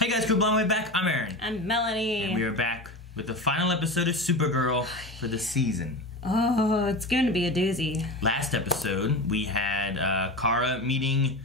Hey guys, cool way back. I'm Aaron. I'm Melanie. And we are back with the final episode of Supergirl for the season. Oh, it's going to be a doozy. Last episode, we had uh, Kara meeting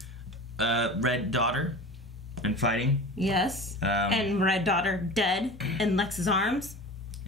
uh, Red Daughter and fighting. Yes. Um, and Red Daughter dead in Lex's arms.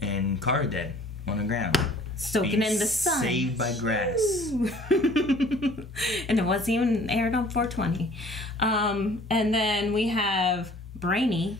And Kara dead on the ground. Soaking in the sun. Saved by grass. and it wasn't even aired on 420. Um, and then we have Brainy.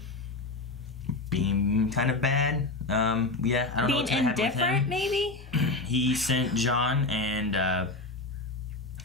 Being kind of bad. Um, yeah, I don't know Being what's with indifferent, maybe? He sent John and uh,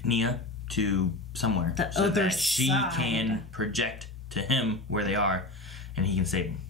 Nia to somewhere The so other that she side. can project to him where they are, and he can save them.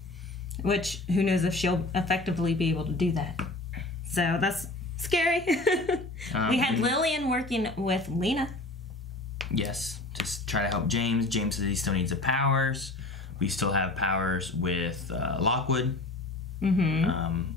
Which, who knows if she'll effectively be able to do that. So that's scary. Um, we had Lillian working with Lena. Yes, to try to help James. James says he still needs the powers. We still have powers with uh, Lockwood. Mm-hmm. Um,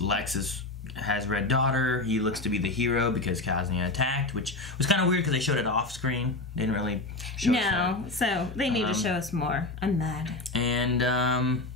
Lex is, has Red Daughter. He looks to be the hero because Kaznia attacked, which was kind of weird because they showed it off screen. They didn't really show us. No, so they need Um, to show us more. I'm mad. And um,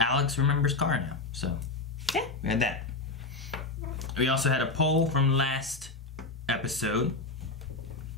Alex remembers Kara now. So Yeah. we had that. We also had a poll from last episode,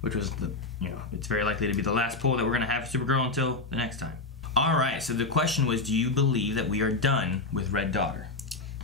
which was the you know it's very likely to be the last poll that we're gonna have for Supergirl until the next time. All right. So the question was, do you believe that we are done with Red Daughter?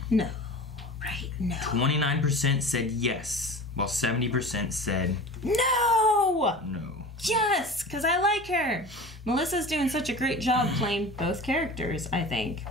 No. Right? No. Twenty nine percent said yes, while seventy percent said No! no. Yes, because I like her. Melissa's doing such a great job playing both characters, I think.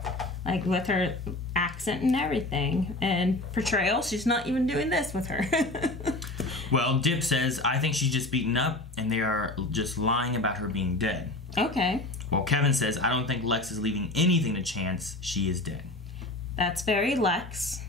Like with her accent and everything. And portrayal, she's not even doing this with her. Well, Dip says I think she's just beaten up, and they are just lying about her being dead. okay. While Kevin says, I don't think Lex is leaving anything to chance. She is dead. That's very Lex.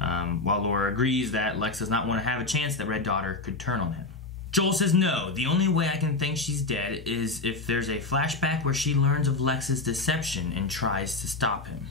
Um, while Laura agrees that Lex does not want to have a chance that Red Daughter could turn on him. Joel says, No, the only way I can think she's dead is if there's a flashback where she learns of Lex's deception and tries to stop him.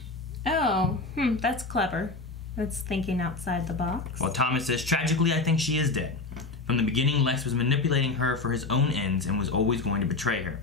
Oh, hmm, that's clever. That's thinking outside the box. While Thomas says, Tragically, I think she is dead. From the beginning, Lex was manipulating her for his own ends and was always going to betray her.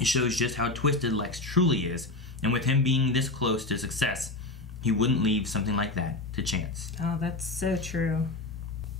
It shows just how twisted Lex truly is, and with him being this close to success, he wouldn't leave something like that to chance. Oh, that's so true.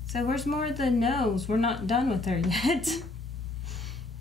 So where's more of the nose? We're not done with her yet.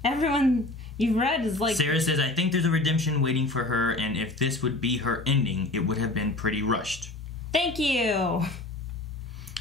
Everyone you've read is like, Sarah says, I think there's a redemption waiting for her, and if this would be her ending, it would have been pretty rushed. thank you.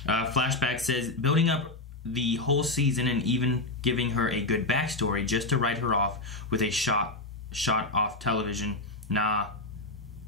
Uh, Flashback says, building up the whole season and even giving her a good backstory just to write her off with a shot shot off television, nah,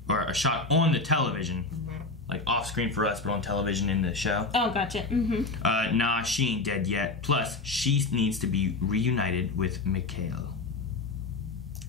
or a shot on the television, like off screen for us, but on television in the show. Oh, gotcha. Mm-hmm. Uh, nah, she ain't dead yet. Plus, she needs to be reunited with Mikhail,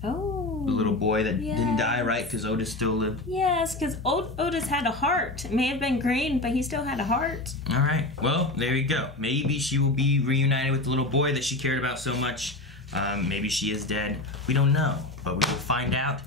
Oh. the little boy that didn't die, right? Because Otis still lived. Yes, because old Otis had a heart. It may have been green, but he still had a heart. All right. Well, there you go. Maybe she will be reunited with the little boy that she cared about so much. Um, maybe she is dead. We don't know, but we will find out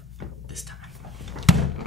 this time.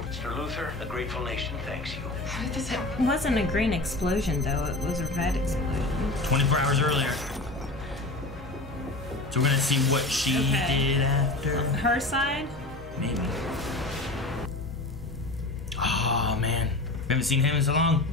Mr. Luthor, a grateful nation thanks you. How did this It wasn't a green explosion, though. It was a red explosion. 24 hours earlier. So we're gonna see what she Okay. did after. Her side? Maybe. Oh man, we haven't seen him in so long.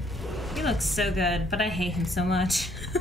He looks so good, but I hate him so much.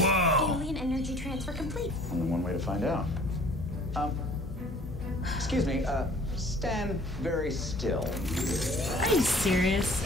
Whoa! Alien energy transfer complete. Only one way to find out. Um, excuse me, uh, stand very still. Are you serious?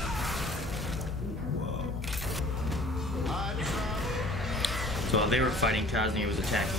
So while they were fighting, Kaznia was attacking.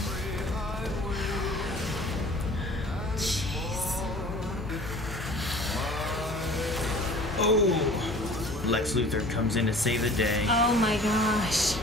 Oh! Lex Luthor comes in to save the day. Oh my gosh.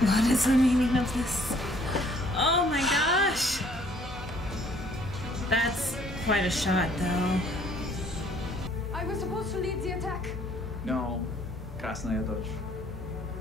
What is the meaning of this? Oh my gosh. That's quite a shot, though. I was supposed to lead the attack. No, Krasnaya Doch.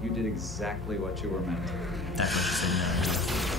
You did exactly what you were meant to. That's what she said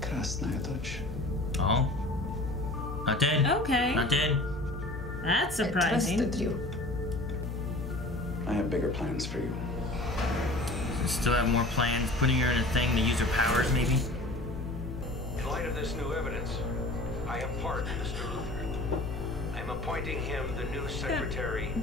Krasnaya Doch. Oh? Not dead. Okay. Not dead. That's surprising. you. I have bigger plans for you. Still have more plans. Putting her in a thing to use her powers, maybe. In light of this new evidence, I have pardoned Mr. Luthor. I'm appointing him the new Secretary of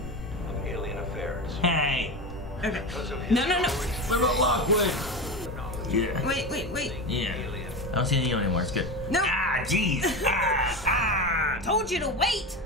Alien Affairs. Hey. Okay. Because of his No, no, no. knowledge- What about Lockwood? knowledge Yeah. Wait, wait, wait. Yeah. I don't see any anymore. It's good. No. Ah, jeez. ah, ah. Told you to wait.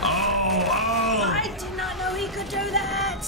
Oh, oh. I did not know he could do that.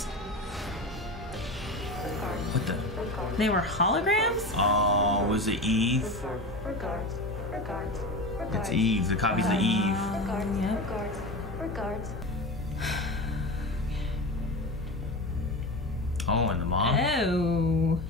What the? They were holograms? Oh, was it Eve? Regards. Regards. Regards. It's Eve. The copy's the Eve. Regards. Yep. Regards. Regards. Oh, and the mom. Oh.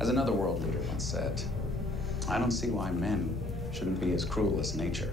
As another world leader once said, I don't see why men shouldn't be as cruel as nature.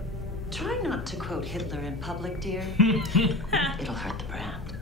Try not to quote Hitler in public, dear. It'll hurt the brand.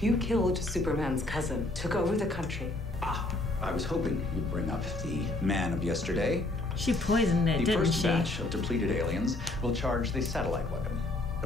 You killed Superman's cousin, took over the country. Ah, I was hoping you'd bring up the man of yesterday. She poisoned it, The didn't she? The first batch of depleted aliens will charge the satellite weapon that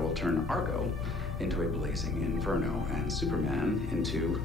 will turn Argo into a blazing inferno and Superman into,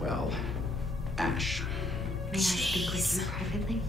well, ash. May I speak with you privately?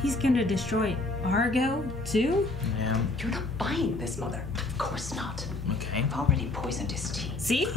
He's gonna destroy Argo too? Yeah. You're not buying this, Mother. Of course not. Okay. I've already poisoned his teeth. See?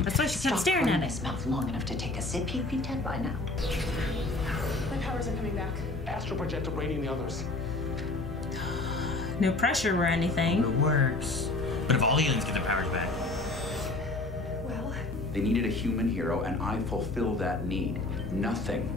That's why she kept staring running at his mouth long enough to take a sip. He'd be dead by now. My powers are coming back. Astral projector braiding the others. No pressure or anything. It works. But if all the aliens get their powers back, Well, They needed a human hero, and I fulfill that need. Nothing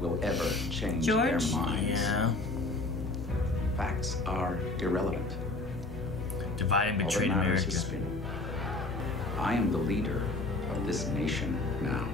will ever change George? their minds. yeah. Facts are irrelevant. Divide and All that betray matters America. spin. I am the leader of this nation now.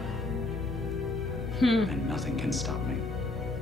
Hmm. And nothing can stop me.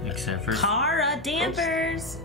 Except for Kara dampers.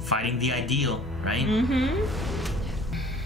fighting the ideal, right? Mm-hmm.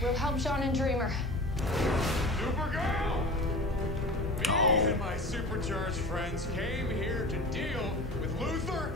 we'll help John and Dreamer. Supergirl! Me and my supercharged friends came here to deal with Luthor.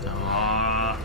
Aww.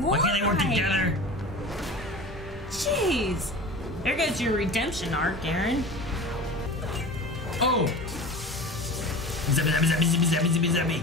Why can't they work together? Jeez. There goes your redemption arc, Aaron. Oh! Zappy, zappy, zappy, zappy, zappy, zappy, zappy.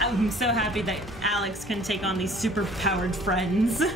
I'm so happy that Alex can take on these super powered friends. I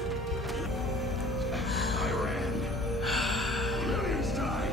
ran. Millions died.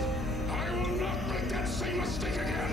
I will not make that same mistake again.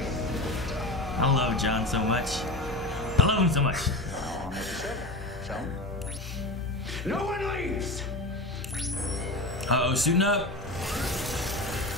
I love John so much. I love him so much. No one leaves! Uh oh, suiting up.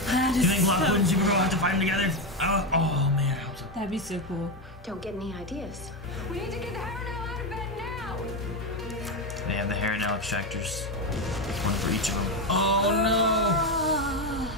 That Do you think Lockwood and so, Supergirl have to fight them together? Oh, oh man, I hope so. that'd be so cool. Don't get any ideas. We need to get the Harun-El out of bed now. They have the Harun-El extractors. One for each of them. Oh no! Ah.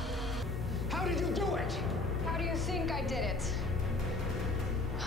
How did you do it? How do you think I did it?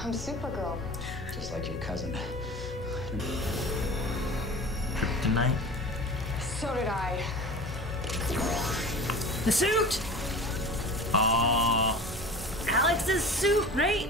I'm Supergirl. Just like your cousin. no! Tonight. So did I. The suit! Oh, Alex's suit, right?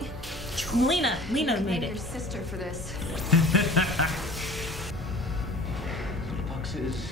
Lena, Lena made it. Your sister for this. the Boxes.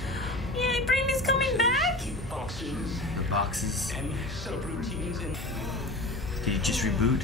Yay, Brittany's coming back! Boxes the boxes. and subroutines and Did you just reboot?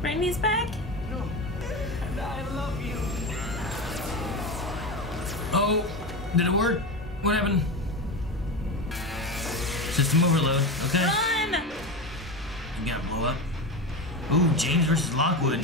Brittany's back? No. And I love you. Oh, did it work? What happened? System overload. Okay. Run! You gotta blow up. Ooh, James versus Lockwood.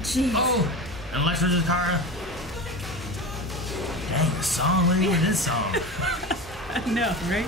Jeez. Oh, and Lex versus Kara. Dang, the song. Look at this song. I know, right?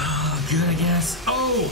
Oh, good, I guess. Oh!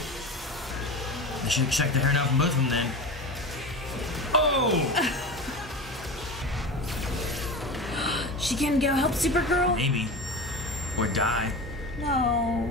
I should check the Harun-El from both of them then. Oh! She can go help Supergirl? Maybe. Or die. No.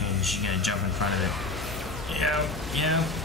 And she's gonna jump in front of it. Yeah, yeah.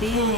So.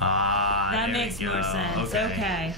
Ah, That there we makes more sense. Okay.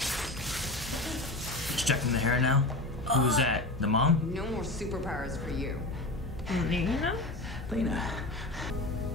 Just checking the Harun-El. Who's that? The mom? No more superpowers for you. Well, there you know. Lena,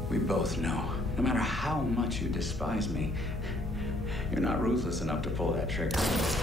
we both know, no matter how much you despise me, you're not ruthless enough to pull that trigger.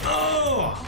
Oh!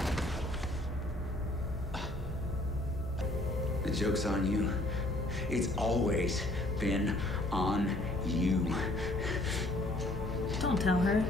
The joke's on you. It's always been on you. Don't tell her.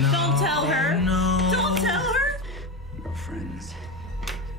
No. Don't tell her. No. Don't tell her. Your friends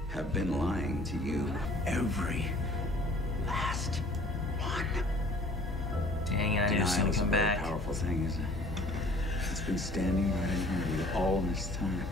have been lying to you. Every last one. Dang it, I knew this was gonna Denial's a come very back. powerful thing, isn't it? It's been standing right in front of you all this time.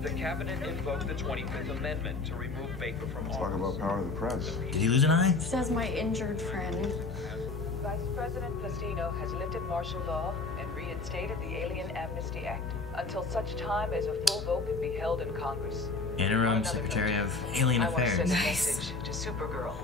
The cabinet invoked the 25th Amendment to remove Baker from office. Talk about power of the press. Did he lose an eye? Says my injured friend. Vice President Plastino has lifted martial law and reinstated the Alien Amnesty Act until such time as a full vote can be held in Congress. Interim Another Secretary of Alien I want to Affairs. send a message to Supergirl,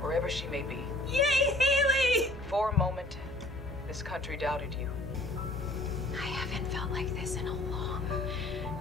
wherever she may be. Yay, Haley! For a moment, this country doubted you. I haven't felt like this in a long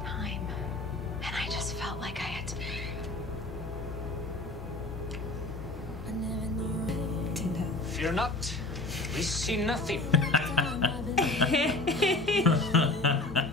time. And I just felt like I had to. Fear not. We see nothing.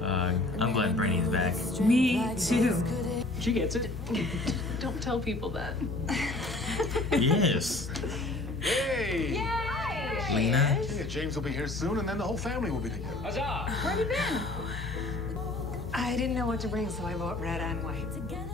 Uh, I'm glad Brainy's back. Me too. She gets it. Don't tell people that. yes. Hey! Lena? Yeah, James will be here soon, and then the whole family will be together. Huzzah! Where have you been? I didn't know what to bring, so I bought red and white.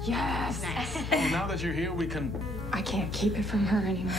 Yes! Well, now that you're here, we can. I can't keep it from her anymore.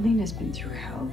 Lena's been through hell.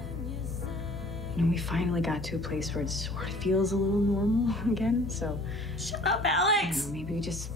And we finally got to a place where it sort of feels a little normal again, so Shut up, Alex. maybe we just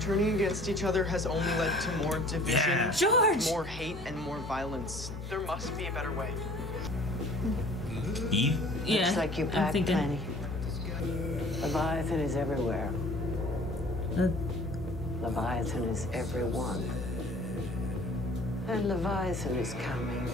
Turning against each other has only led to more division, Yeah. George! more hate, and more violence. There must be a better way. Eve? Yeah. Looks like you I'm packed thinking. plenty. Leviathan is everywhere. Uh, Leviathan is everyone. And Leviathan is coming.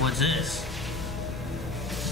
What's this?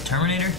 Terminator?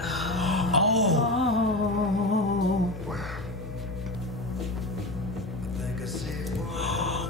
Oh!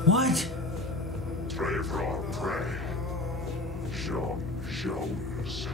What? Pray for our prey. John Jones.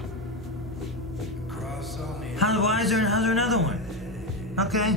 How, why is there, how's there another one? Okay.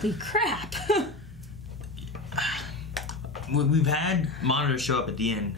Holy crap! we- we've had monitors show up at the end,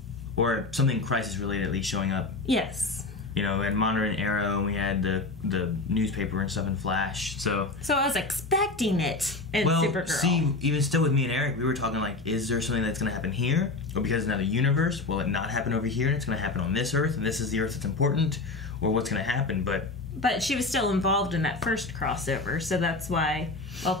or something crisis related at least showing up. yes. You know, we had Monitor and Arrow, and we had the the newspaper and stuff in Flash. So, So I was expecting it in well, Supergirl. see, even still with me and Eric, we were talking like, is there something that's going to happen here, or because it's another universe, will it not happen over here, and it's going to happen on this Earth, and this is the Earth that's important, or what's going to happen? But but she was still involved in that first crossover, so that's why, well,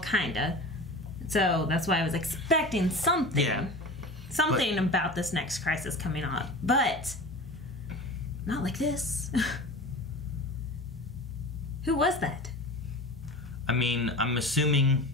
kinda. So that's why I was expecting something, yeah, something about this next crisis coming on, but not like this. Who was that? I mean, I'm assuming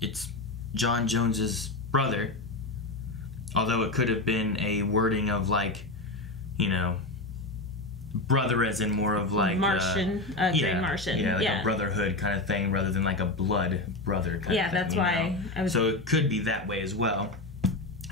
it's John Jones's brother, although it could have been a wording of like, you know, brother as in more of like uh, Martian, uh, yeah, Martian, yeah, like yeah. a brotherhood kind of thing, rather than like a blood brother. kind Yeah, of thing, that's why know? I was- So it could be that way as well,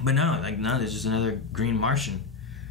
but no, like no, there's just another Green Martian.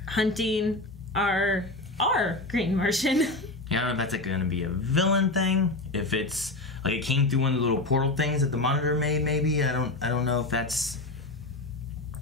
Hunting our our Green Martian. I don't know if that's like going to be a villain thing. If it's like it came through one of the little portal things that the monitor made, maybe I don't. I don't know if that's.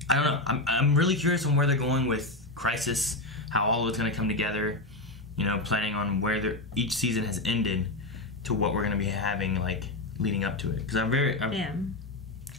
I don't know. I'm, I'm really curious on where they're going with Crisis, how all of it's going to come together. You know, planning on where each season has ended to what we're going to be having like leading up to it. Because I'm very. I'm, Yeah.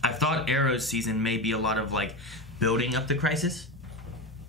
I thought Arrow's season may be a lot of like building up the Crisis,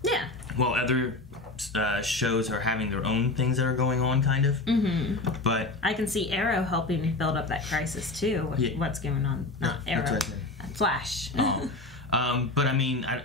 Yeah. while other uh, shows are having their own things that are going on, kind of. Mm-hmm. But I can see Arrow helping build up that crisis too. with Yeah. What's going on? Not Yeah, that's Arrow. I. Flash. Oh. um, but I mean, I,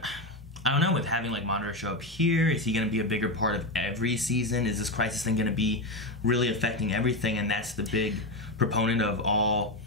I don't know. With having like Monitor show up here, is he going to be a bigger part of every season? Is this crisis thing going to be really affecting everything? And that's the big proponent of all.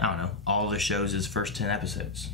I don't know. All the shows' is first ten episodes.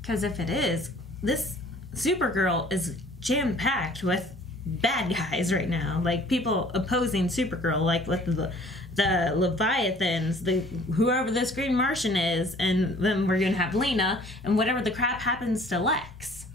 Because if it is, this Supergirl is jam packed with bad guys right now. Like people opposing Supergirl, like with the the Leviathans, the whoever this Green Martian is, and then we're gonna have Lena, and whatever the crap happens to Lex.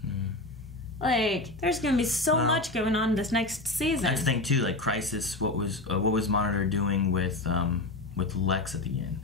Like, there's gonna be so Well, much going on this next season. That's the thing too. Like Crisis, what was uh, what was Monitor doing with um, with Lex at the end?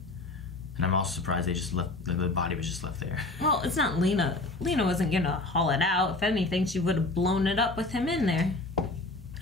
And I'm also surprised they just left the, the body was just left there. Well, it's not Lena. Lena wasn't gonna haul it out. If anything, she would have blown it up with him in there.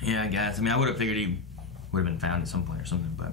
Yeah, I guess. I mean, I would have figured he would have been found at some point or something, but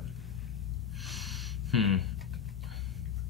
hmm.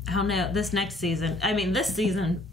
I don't know. This next season, I mean, this season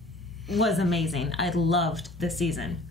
was amazing. I loved this season.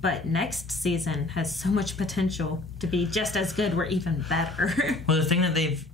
But next season has so much potential to be just as good or even better. Well, the thing that they've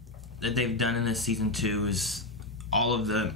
that they've done in this season two is all of the.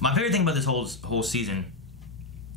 My favorite thing about this whole whole season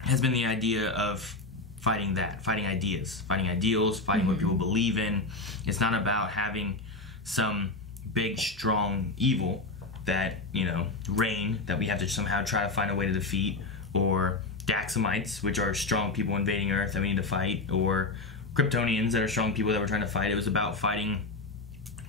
has been the idea of fighting that, fighting ideas, fighting ideals, fighting what Mhm. people believe in. It's not about having some big, strong evil that you know reign that we have to somehow try to find a way to defeat, or Daxamites, which are strong people invading Earth that we need to fight, or Kryptonians that are strong people that we're trying to fight. It was about fighting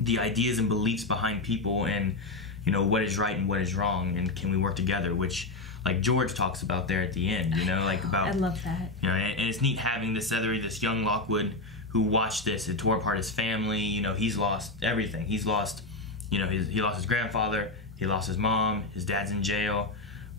the ideas and beliefs behind people and you know what is right and what is wrong and can we work together which like george talks about there at the end you know like about I love that. you know and, and it's neat having this other this young lockwood who watched this it tore apart his family you know he's lost everything. He's lost you know his, he lost his grandfather he lost his mom his dad's in jail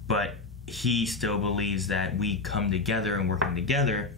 but he still believes that we come together and working together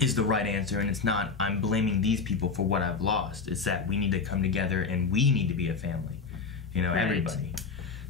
is the right answer and it's not i'm blaming these people for what i've lost. It's that we need to come together and we need to be a family you know Right. everybody.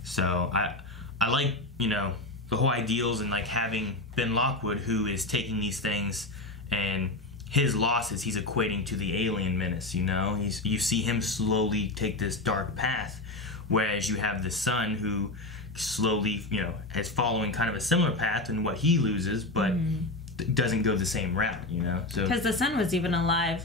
So i i like you know the whole ideals and like having ben lockwood who is taking these things and his losses he's equating to the alien menace you know? He's you see him slowly take this dark path whereas you have the son who slowly you know is following kind of a similar path and what he loses but mm-hmm. d- doesn't go the same route you know? So Because the son was even alive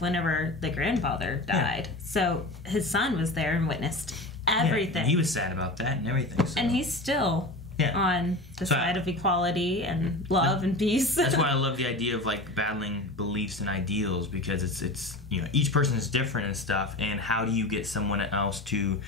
whenever the grandfather died. So his son was there and witnessed Yeah, everything. he was sad about that and everything so. and he's still Yeah. on the So I- side of equality and love and peace. that's why I love the idea of like battling beliefs and ideals because it's it's you know each person is different and stuff and how do you get someone else to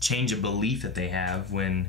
change a belief that they have when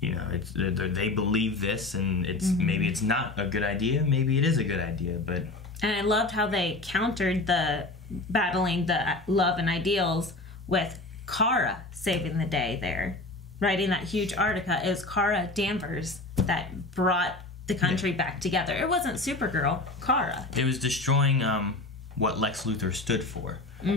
you know it's they they believe this and it's Mhm. maybe it's not a good idea maybe it is a good idea but And I loved how they countered the battling the love and ideals with Kara saving the day there. Writing that huge article. It was Kara Danvers that brought the country back together. It wasn't Supergirl, Kara. it was destroying um, what Lex Luthor stood for you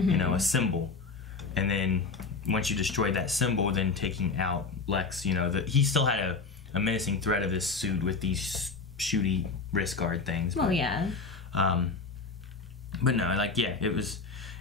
Mhm. know a symbol and then once you destroyed that symbol then taking out Lex you know that he still had a, a menacing threat of this suit with these shooty wrist guard things Well, but- yeah. um, but no, like yeah, it was,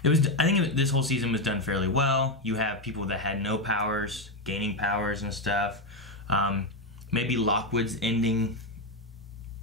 it was. I think this whole season was done fairly well. You have people that had no powers gaining powers and stuff. Um, maybe Lockwood's ending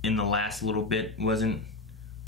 in the last little bit wasn't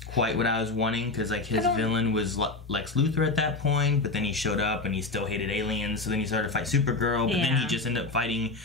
quite what I was wanting because like his villain was Lex Luthor at that point, but then he showed up and he still hated aliens. So then he started to fight Supergirl, but then he just ended up fighting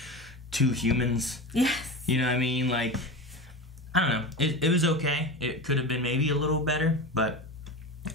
two humans. Yes. You know what I mean? Like, I don't know. It, it was okay. It could have been maybe a little better, but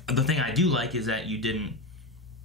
the thing I do like is that you didn't,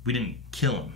we didn't kill him.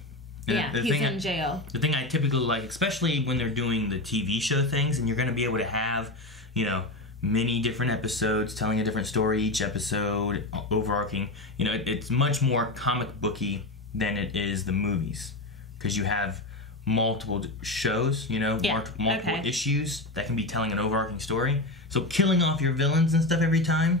And Yeah, the he's thing I- in jail. the thing I typically like, especially when they're doing the TV show things, and you're going to be able to have, you know, many different episodes telling a different story each episode, uh, overarching. You know, it, it's much more comic booky than it is the movies because you have multiple shows, you know, Yeah, mul- multiple okay. issues that can be telling an overarching story. So killing off your villains and stuff every time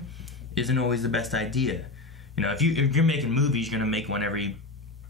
isn't always the best idea. You know, if you if you're making movies, you're gonna make one every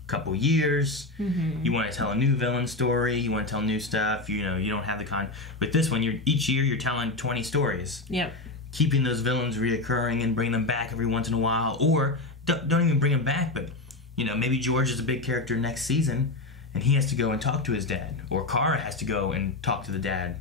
couple years. Mhm. You want to tell a new villain story. You want to tell new stuff. You know, you don't have the con. With this one, you're each year you're telling 20 stories Yep. keeping those villains reoccurring and bring them back every once in a while, or don't, don't even bring them back, but you know maybe George is a big character next season, and he has to go and talk to his dad, or Kara has to go and talk to the dad,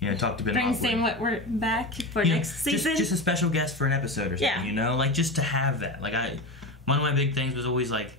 you know, talk to Ben. Bring. Sam Witwer back for You know, next season. Just, just a special guest for an episode or something, Yeah. you know, like just to have that. Like I, one of my big things was always like,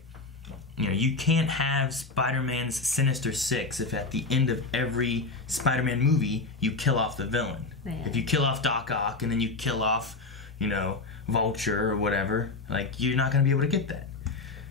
you know, you can't have Spider-Man's Sinister Six if at the end of every Spider-Man movie you kill off the villain. Yeah. If you kill off Doc Ock and then you kill off, you know, Vulture or whatever, like you're not gonna be able to get that.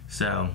So,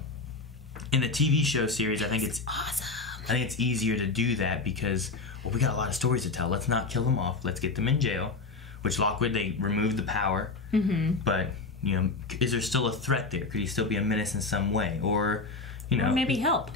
in the TV show series, I think it's awesome. I think it's easier to do that because well, we got a lot of stories to tell. Let's not kill them off. Let's get them in jail. Which Lockwood they removed the power, Mm-hmm. but you know, is there still a threat there? Could he still be a menace in some way, or you know, or maybe help.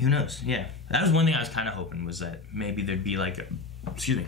who knows? Yeah, that was one thing I was kind of hoping was that maybe there'd be like, a, excuse me,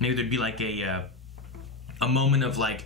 maybe there'd be like a uh, a moment of like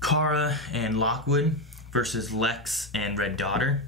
Kara and Lockwood versus Lex and Red Daughter.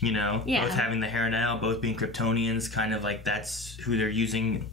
You know, Yeah. both having the Harun-El, both being Kryptonians, kind of like that's who they're using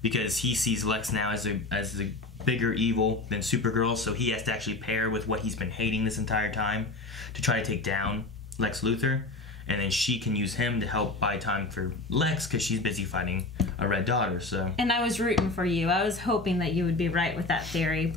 because he sees Lex now as a as the bigger evil than Supergirl, so he has to actually pair with what he's been hating this entire time to try to take down Lex Luthor, and then she can use him to help buy time for Lex because she's busy fighting a Red Daughter. So And I was rooting for you. I was hoping that you would be right with that theory,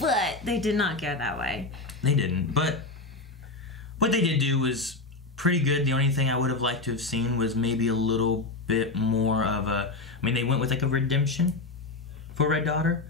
but they did not go that way. they didn't, but what they did do was pretty good. The only thing I would have liked to have seen was maybe a little bit more of a. I mean, they went with like a redemption for Red Daughter,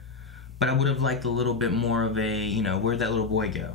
but I would have liked a little bit more of a, you know, where'd that little boy go?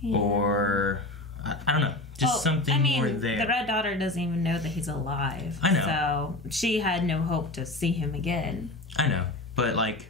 Yeah. Or I, I don't know, just Well, something I mean, more there. The red daughter doesn't even know that he's alive. I know. So she had no hope to see him again. I know, but like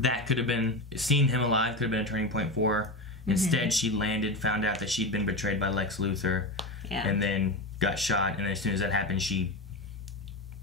that could have been seeing him alive could have been a turning point for her. Instead, Mhm. she landed, found out that she'd been betrayed by Lex Luthor, Yeah. and then got shot. And then as soon as that happened, she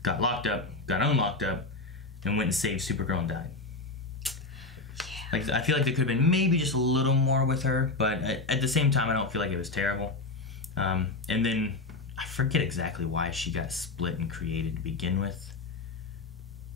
got locked up, got unlocked up, and went and saved Supergirl and died. Like I feel like there could have been maybe just a little more with her, but at, at the same time, I don't feel like it was terrible. Um, and then I forget exactly why she got split and created to begin with,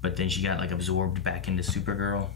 but then she got like absorbed back into Supergirl.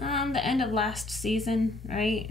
Um, the end of last season, right?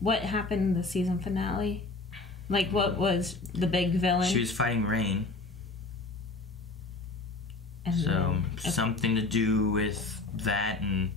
What happened in the season finale? Like, what was the big villain? She was fighting Reign, And so then a something to do with that, and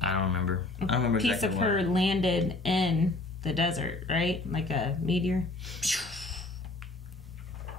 I don't remember. I don't remember piece exactly of her what. landed in the desert, right? Like a meteor.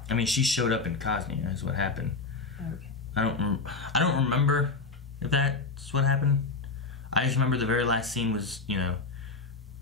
I mean, she showed up in Kaznia. Is what happened. Okay. I don't. I don't remember if that's what happened. I just remember the very last scene was you know,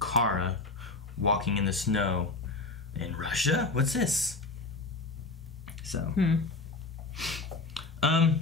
Kara walking in the snow in Russia. What's this? So. Hmm. Um.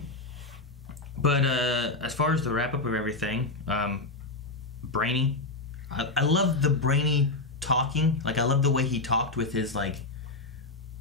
But uh, as far as the wrap up of everything, um, Brainy, I, I love the Brainy talking. Like I love the way he talked with his like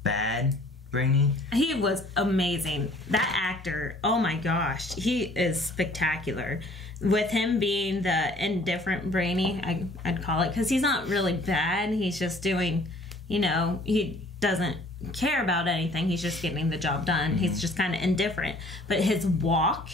bad Brainy. He was amazing. That actor, oh my gosh, he is spectacular. With him being the indifferent brainy, I, I'd call it, because he's not really bad. He's just doing, you know, he doesn't care about anything. He's just getting the job done. He's mm-hmm. just kind of indifferent. But his walk,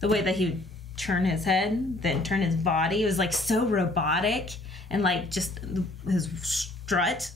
the way that he would turn his head, then turn his body, was like so robotic and like just his strut.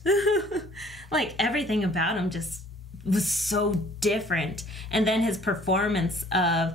like everything about him just was so different. And then his performance of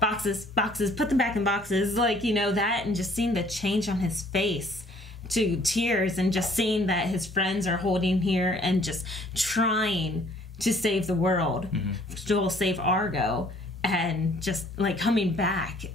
boxes, boxes, put them back in boxes, like, you know, that, and just seeing the change on his face to tears and just seeing that his friends are holding here and just trying to save the world, mm-hmm. to save Argo, and just like coming back.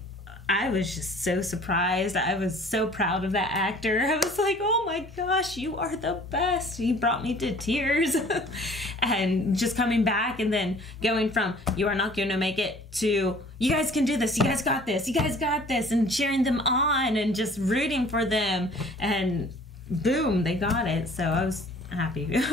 I was just so surprised. I was so proud of that actor. I was like, oh my gosh, you are the best. He brought me to tears. and just coming back and then going from, you are not going to make it, to, you guys can do this. You guys got this. You guys got this. And cheering them on and just rooting for them. And boom, they got it. So I was happy.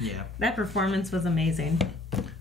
Yeah. that performance was amazing.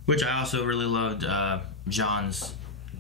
Which I also really loved uh, John's,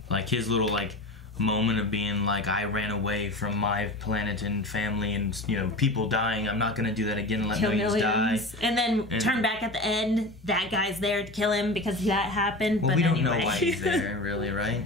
like his little like moment of being like I ran away from my planet and family and you know people dying. I'm not gonna do that again and let Kill millions, millions, and then And- turn back at the end. That guy's there to kill him because that happened. Well, but we don't know why he's there, really, right?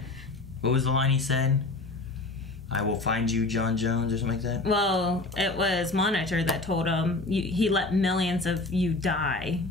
What was the line he said? I will find you, John Jones, or something like that. Well, it was Monitor that told him you, he let millions of you die.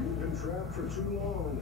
You've been trapped for too long.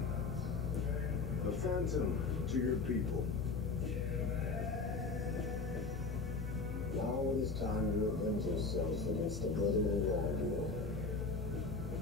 The Phantom to your people. Now it is time to avenge yourself against the brother who wronged you.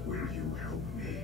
Will you help me?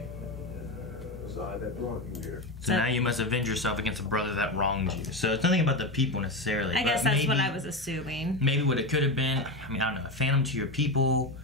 Was I that brought you here? So now you must avenge yourself against a brother that wronged you. So it's nothing about the people necessarily. I but guess that's what maybe- I was assuming. maybe what it could have been. I mean, I don't know. A phantom to your people.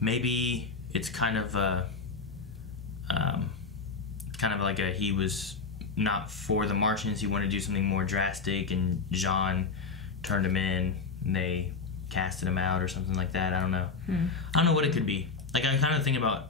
Maybe it's kind of a, um, kind of like a he was not for the Martians. He wanted to do something more drastic, and John turned him in, and they casted him out or something like that. I don't know. Hmm. I don't know what it could be. Like I kind of think about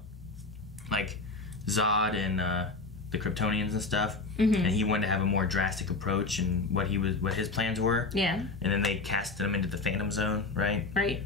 like Zod and uh, the Kryptonians and stuff, Mhm. and he wanted to have a more drastic approach and what he was, what his plans were. Yeah. And then they casted him into the Phantom Zone, right? Right.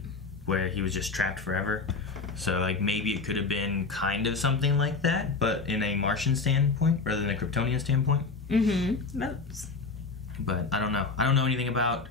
Where he was just trapped forever. So like maybe it could have been kind of something like that, but in a Martian standpoint rather than a Kryptonian standpoint. Mm-hmm. That's But I don't know. I don't know anything about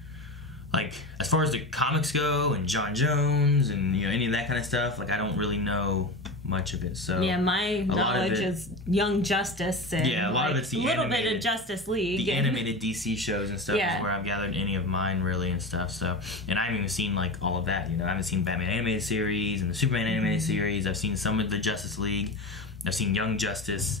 like as far as the comics go and John Jones and you know any of that kind of stuff. Like I don't really know much of it. So yeah. My a knowledge it- is Young Justice and Yeah, a lot of it's the little bit of Justice League. the and- animated DC shows and stuff Yeah. is where I've gathered any of mine really and stuff. So, and I haven't even seen like all of that. You know, I haven't seen Batman animated series and the Superman animated Mhm. series. I've seen some of the Justice League. I've seen Young Justice.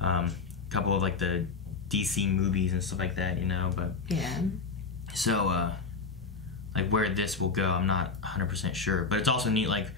Um, a couple of like the DC movies and stuff like that. You know, but Yeah. so uh, like where this will go, I'm not 100 percent sure. But it's also neat. Like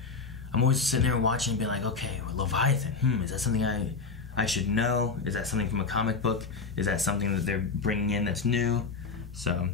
I'm always sitting there watching and being like, okay, well, Leviathan. Hmm, is that something I I should know? Is that something from a comic book? Is that something that they're bringing in that's new? So,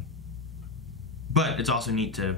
but it's also neat to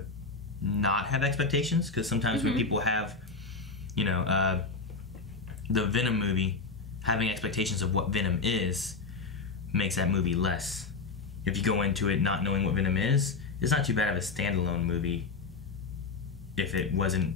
not have expectations because sometimes when Mhm. people have, you know, uh, the Venom movie, having expectations of what Venom is makes that movie less. If you go into it not knowing what Venom is, it's not too bad of a standalone movie if it wasn't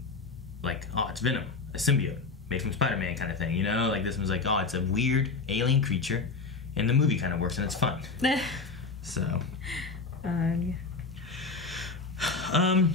like, oh, it's Venom, a symbiote made from Spider Man kind of thing, you know? Like this one's like, oh, it's a weird alien creature, and the movie kind of works and it's fun. so, Um, um,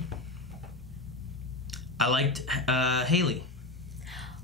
I liked uh, Haley.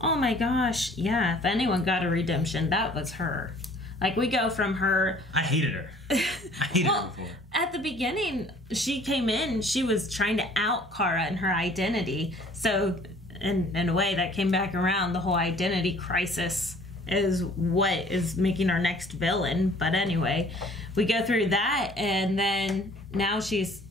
Oh my gosh, yeah. If anyone got a redemption, that was her. Like we go from her I hated her. I hated her before. at the beginning, she came in, she was trying to out Kara and her identity. So in in a way that came back around, the whole identity crisis is what is making our next villain. But anyway, we go through that and then now she's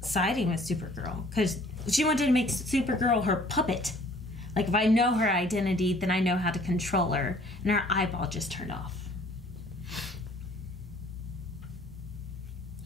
siding with Supergirl because she wanted to make Supergirl her puppet. Like if I know her identity, then I know how to control her. And her eyeball just turned off.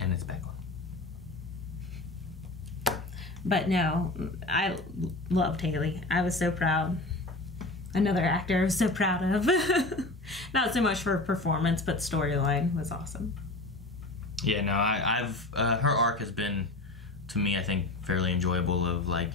And it's back on. But no, I loved Haley. I was so proud. Another actor I was so proud of. Not so much for performance, but storyline was awesome. Yeah, no, I, I've uh, her arc has been to me, I think, fairly enjoyable. Of like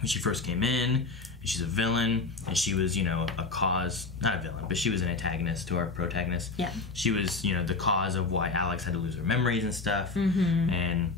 when she first came in, she's a villain, and she was, you know, a cause, not a villain, but she was an antagonist to our protagonist. Yeah. She was, you know, the cause of why Alex had to lose her memories and stuff, Mm -hmm. and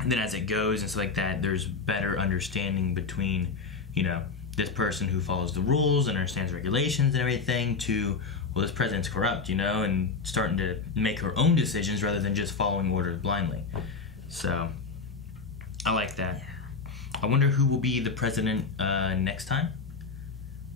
and then as it goes and stuff like that, there's better understanding between, you know, this person who follows the rules and understands regulations and everything to, well, this president's corrupt, you know, and starting to make her own decisions rather than just following orders blindly. So, I like that. I wonder who will be the president uh, next time.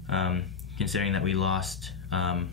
Um, considering that we lost, um,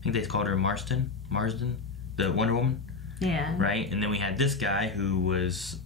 I think they called her Marston, Marsdin, the Wonder Woman Yeah. right? And then we had this guy who was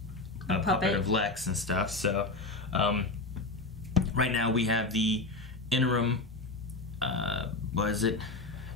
a, puppet. puppet. of Lex and stuff. So, um, right now we have the interim, uh, what is it?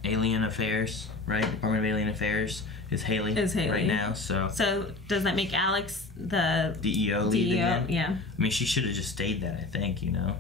Alien Affairs, right? Department of Alien Affairs is Haley, Is Haley. right now. So So does that make Alex the DEO lead DEO? again. Yeah. I mean, she should have just stayed that. I think you know.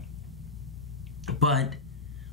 But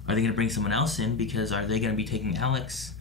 are they going to bring someone else in? Because are they going to be taking Alex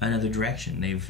another direction? They've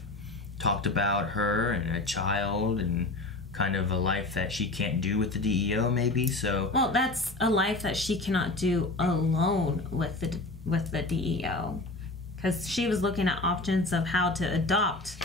talked about her and a child and kind of a life that she can't do with the DEO, maybe. So Well, that's a life that she cannot do alone with the with the DEO, because she was looking at options of how to adopt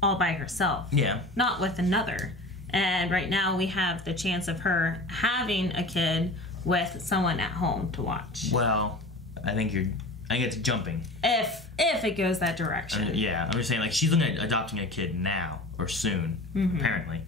all by herself, yeah, not with another. And right now we have the chance of her having a kid with someone at home to watch. well, I think you're. I think it's jumping. If if it goes that I direction. mean, yeah, I'm just saying, like, she's looking at adopting a kid now or soon, Mhm. apparently.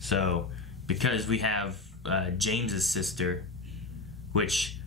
So, because we have uh, James's sister, which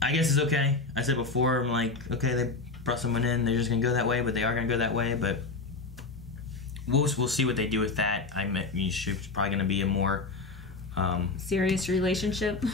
I guess is okay. I said before, I'm like, okay, they brought someone in, they're just gonna go that way, but they are gonna go that way. But we'll we'll see what they do with that. I mean, she's probably gonna be a more um, Serious relationship.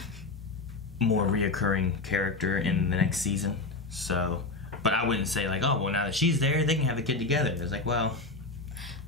more reoccurring character in the next season. So, but I wouldn't say like, oh, well, now that she's there, they can have a kid together. It's like, well,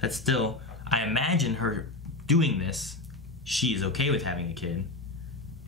that's still. I imagine her doing this. She is okay with having a kid,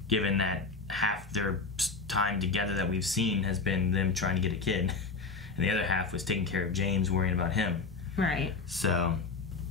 given that half their time together that we've seen has been them trying to get a kid, and the other half was taking care of James, worrying about him. Right. So,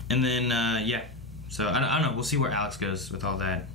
and then uh, yeah, so I, don't- I don't know. We'll see where Alex goes with all that.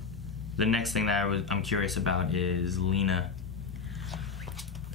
The next thing that I was I'm curious about is Lena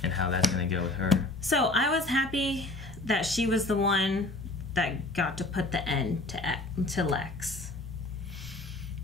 and how that's gonna go with her. So I was happy that she was the one that got to put the end to to Lex.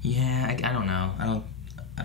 Yeah, I, I don't know. I don't. Uh,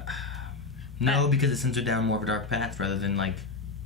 no, because it sends her down more of a dark path rather than like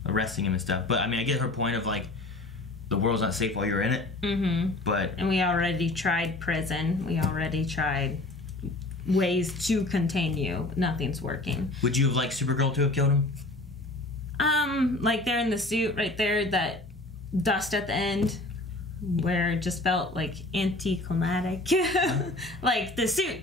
arresting him and stuff. But I mean, I get her point of like the world's not safe while you're in it. Mm-hmm. But And we already tried prison. We already tried ways to contain you. Nothing's working. would you have liked Supergirl to have killed him? Um, like there in the suit right there, that dust at the end, where it just felt like anticlimactic. like the suit,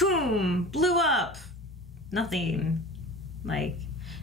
boom, blew up. Nothing. Like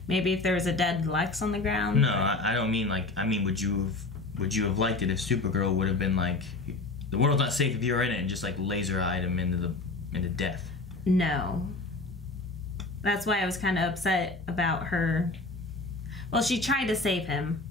maybe if there was a dead Lex on the ground. No, I, I don't mean like. I mean, would you have would you have liked it if Supergirl would have been like, the world's not safe if you're in it, and just like laser eyed him into the into death? No. That's why I was kind of upset about her. Well, she tried to save him,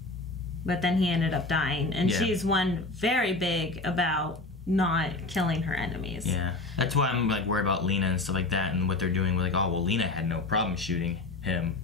but then he ended up dying. And Yeah. she's one very big about not killing her enemies. Yeah, that's why I'm like worried about Lena and stuff like that, and what they're doing. With like, oh well, Lena had no problem shooting him,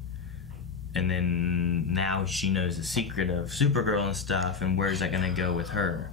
and then now she knows the secret of Supergirl and stuff, and where's that gonna go with her?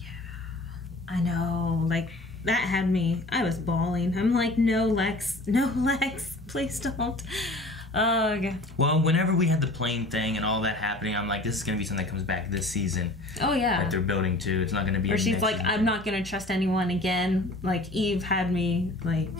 Yeah, I know, like that had me. I was bawling. I'm like, no, Lex, no, Lex, please don't. Ugh. Well, whenever we had the plane thing and all that happening, I'm like, this is gonna be something that comes back this season. Oh yeah. That they're building to. It's not gonna be. Or she's like, season. I'm not gonna trust anyone again. Like Eve had me. Like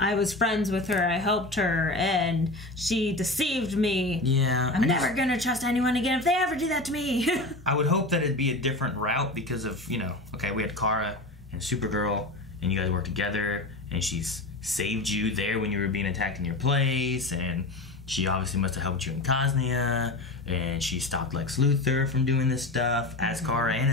I was friends with her. I helped her, and she deceived me. Yeah, I'm never gonna trust anyone again if they ever do that to me. I would hope that it'd be a different route because of you know, okay, we had Kara and Supergirl, and you guys work together, and she's saved you there when you were being attacked in your place, and she obviously must have helped you in Kaznia, and she stopped Lex Luthor from doing this stuff as Kara and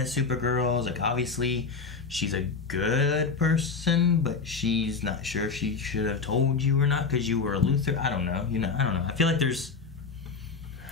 as Supergirl. Like obviously, she's a good person, but she's not sure if she should have told you or not because you were a Luthor. I don't know. You know, I don't know. I feel like there's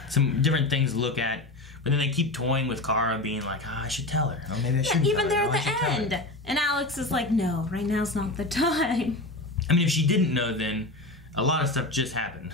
some different things to look at. But then they keep toying with Kara, being like, "Ah, I should tell her. Or maybe I shouldn't. even tell there her. at Oh, the end, and Alex is like, "No, right now's not the time." I mean, if she didn't know, then a lot of stuff just happened.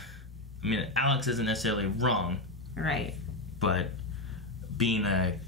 I mean, Alex isn't necessarily wrong, Right. but being a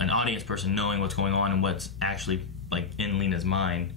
an audience person, knowing what's going on and what's actually like in Lena's mind.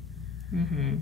Mm-hmm.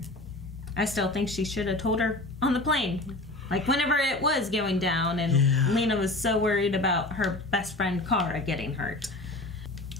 I still think she should have told her on the plane. Like whenever it was going down, and Lena was so worried about her best friend Kara getting hurt.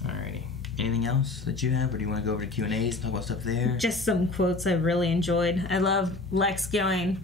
Alrighty. Anything else that you have, or do you want to go over to Q and A's and talk about stuff there? Just some quotes I really enjoyed. I love Lex going,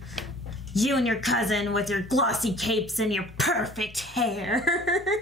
"You and your cousin with your glossy capes and your perfect hair."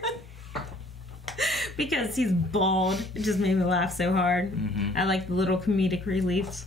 because he's bald. It just made me laugh so hard. Mhm. I like the little comedic reliefs.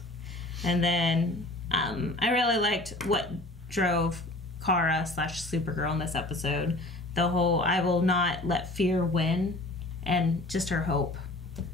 And then um, I really liked what drove Kara slash Supergirl in this episode. The whole I will not let fear win and just her hope.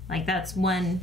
Like that's one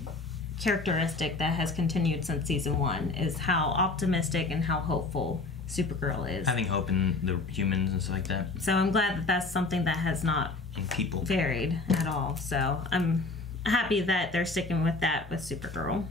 characteristic that has continued since season one is how optimistic and how hopeful Supergirl is. Having hope in the humans and stuff like that. So I'm glad that that's something that has not And people. varied at all. So I'm happy that they're sticking with that with Supergirl.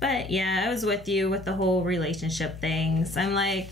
But yeah, I was with you with the whole relationship things. I'm like,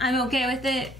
I'm okay with it,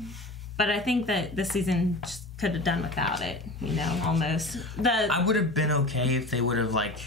but I think that the season could have done without it. You know, almost the I would have been okay if they would have like.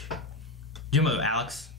do You know Alex,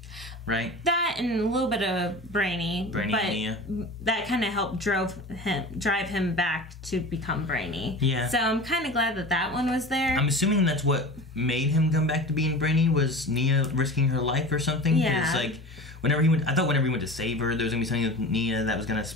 right? that and a little bit of Brainy, Brainy but and that kind of helped drove him drive him back to become Brainy. Yeah. So I'm kind of glad that that one was there. I'm assuming that's what made him come back to being Brainy was Nia risking her life or something. Yeah. like whenever he went, I thought whenever he went to save her, there was gonna be something with Nia that was gonna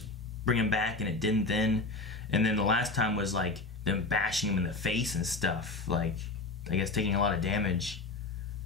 bring him back, and it didn't. Then, and then the last time was like them bashing him in the face and stuff. Like I guess taking a lot of damage,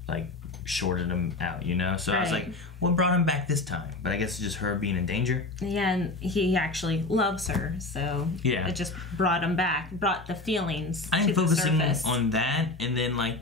like shorted him out. You know. So I was like, what brought him back this time? But I guess it's just her being in danger. Yeah, and he actually loves her, so Yeah. it just brought him back, brought the feelings I'm to the focusing on that, and then like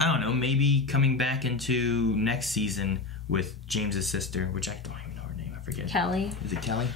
I don't know, maybe coming back into next season with James's sister, which I don't even know her name. I forget. Kelly. Is it Kelly?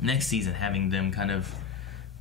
Next season, having them kind of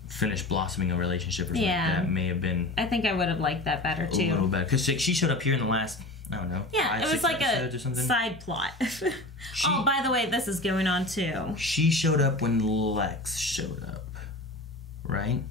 finish blossoming a relationship or something Yeah. like that may have been I think I would have liked that better too. a little better because she, she showed up here in the last I don't know. Yeah, five, it was like a side plot. oh, by the way, this is going on too. She showed up when Lex showed up, right?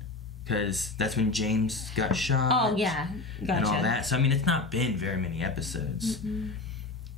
Because that's when James got shot. Oh yeah, gotcha. and all that. So I mean, it's not been very many episodes. Mhm.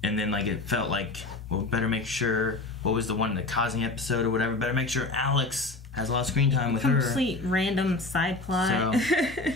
And then like it felt like, well, better make sure. What was the one the causing episode or whatever? Better make sure Alex has a lot of screen time with her. Complete random side plot. So-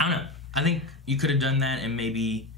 I don't know. I think you could have done that, and maybe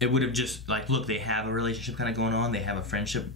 it would have just like, look, they have a relationship kind of going on. They have a friendship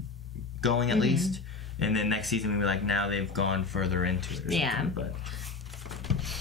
going at Mhm. least. And then next season, we'd be like now they've gone further into it. Or Yeah. something. But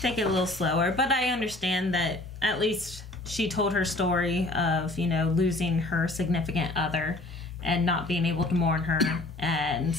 Take it a little slower, but I understand that at least she told her story of you know losing her significant other and not being able to mourn her, and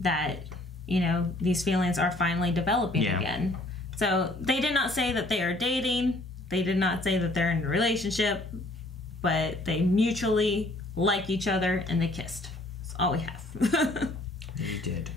that you know these feelings are finally developing Yeah. again. So they did not say that they are dating. They did not say that they're in a relationship, but they mutually like each other and they kissed. That's all we have. they did.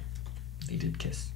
They did kiss.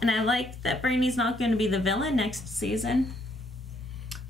and I like that Brainy's not going to be the villain next season.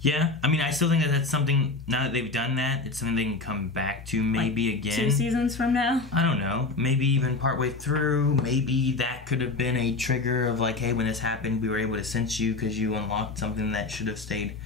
Yeah, I mean, I still think that that's something. Now that they've done that, it's something they can come back to maybe again. Two seasons from now. I don't know. Maybe even partway through. Maybe that could have been a trigger of like, hey, when this happened, we were able to sense you because you unlocked something that should have stayed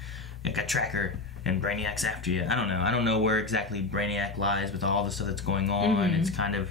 like a tracker, and Brainiac's after you. I don't know. I don't know where exactly Brainiac lies with all the stuff that's going on. Mhm. It's kind of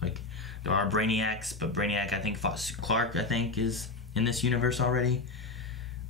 like there are Brainiacs, but Brainiac, I think Foss Clark, I think is in this universe already.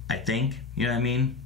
I think you know what I mean.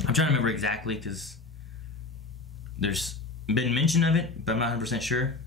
I'm trying to remember exactly because there's been mention of it, but I'm not 100 percent sure.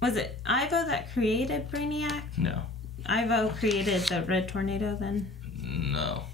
Was it Ivo that created Brainiac? No, Ivo created the Red Tornado then? no.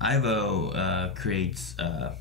Ivo uh, creates uh,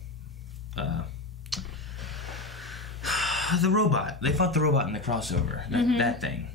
uh, the robot. They fought the robot in the crossover. That, Mhm. that thing,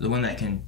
the one that can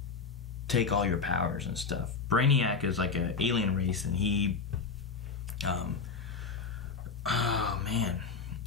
take all your powers and stuff. Brainiac is like an alien race, and he, um, oh man,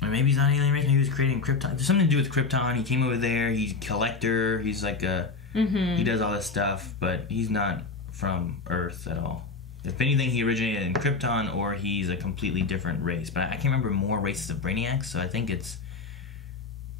or maybe he's not an alien race. Maybe he was creating Krypton. There's something to do with Krypton. He came over there. He's a collector. He's like a Mhm. he does all this stuff, but he's not from Earth at all. If anything, he originated in Krypton, or he's a completely different race. But I can't remember more races of Brainiacs, so I think it's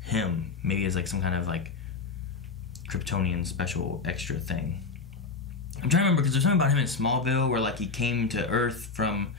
him. Maybe as like some kind of like Kryptonian special extra thing. I'm trying to remember because there's something about him in Smallville where like he came to Earth from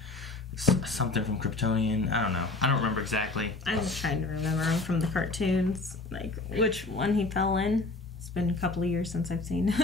something from Kryptonian. I don't know. I don't remember exactly. I'm just trying to remember him from the cartoons, like which one he fell in. It's been a couple of years since I've seen.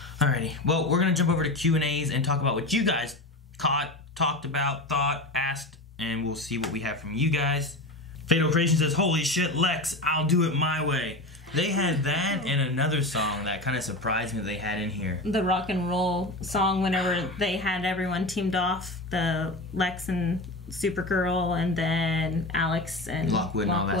Alrighty. Well, we're gonna jump over to Q and A's and talk about what you guys caught, talked about, thought, asked, and we'll see what we have from you guys. Fatal Creation says, "Holy shit, Lex! I'll do it my way." They had that and another song that kind of surprised me they had in here. the rock and roll song whenever they had everyone teamed off, the Lex and Supergirl, and then Alex and Lockwood and all that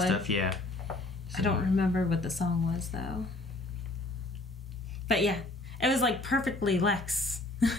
stuff. Yeah. I don't remember what the song was though. But yeah, It was like perfectly Lex.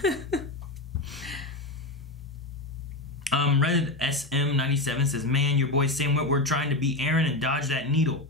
Um, Reddit SM97 says, Man, your boy Sam Witwer trying to be Aaron and dodge that needle.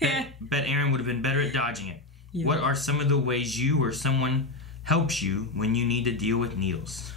Bet, bet Aaron would have been better at dodging it. Yeah. What are some of the ways you or someone helps you when you need to deal with needles?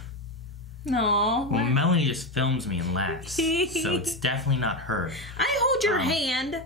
No. Well, Melanie just films me and laughs, so it's definitely not her. I hold your Um, hand.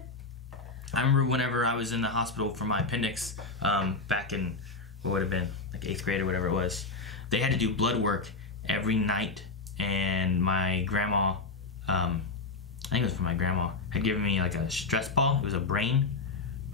I remember whenever I was in the hospital for my appendix um, back in what would have been like eighth grade or whatever it was. They had to do blood work every night, and my grandma, um, I think it was from my grandma, had given me like a stress ball. It was a brain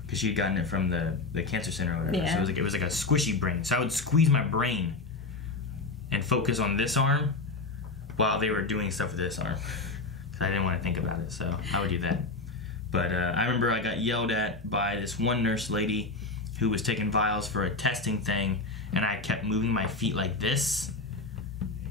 because she had gotten it from the, the cancer center or whatever. Yeah. So it was like it was like a squishy brain. So I would squeeze my brain and focus on this arm while they were doing stuff with this arm because I didn't want to think about it. So I would do that. But uh, I remember I got yelled at by this one nurse lady who was taking vials for a testing thing, and I kept moving my feet like this,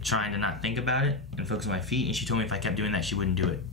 trying to not think about it and focus on my feet. And she told me if I kept doing that, she wouldn't do it.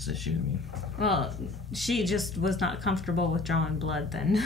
So she would mean Well, she just was not comfortable with drawing blood then.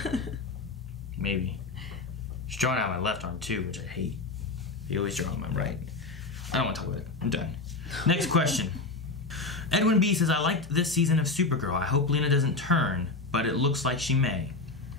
maybe. She's drawing out my left arm too, which I hate. You always draw on my right. I don't want to talk about it. I'm done. Next question. Edwin B says, I liked this season of Supergirl. I hope Lena doesn't turn, but it looks like she may.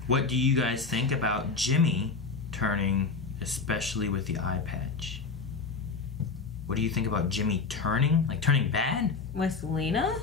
What do you guys think about Jimmy turning, especially with the eye patch? What do you think about Jimmy turning? Like turning bad? with Lena?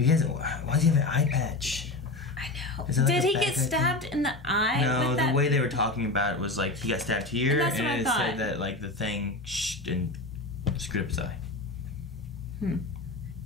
He has why does he have an eye patch? I know. Is like Did he get guy thing? stabbed in the eye No, with the that? way they were talking about it was like he got stabbed here, And that's and what it thought. said that like the thing sh- and screwed up his eye. Hmm.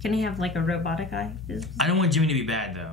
Can he have like a robotic eye? Is- I don't want Jimmy to be bad though.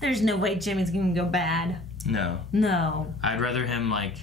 There's no way Jimmy's gonna go bad. No, No. I'd rather him like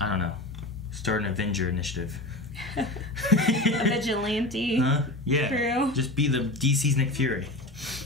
I don't know, start an Avenger initiative. A vigilante. Huh? Yeah. True. Just be the DC's Nick Fury.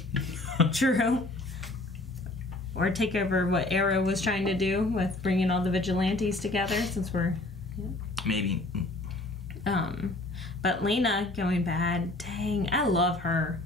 True. Or take over what Arrow was trying to do with bringing all the vigilantes together since we're Maybe. um but Lena going bad, dang, I love her.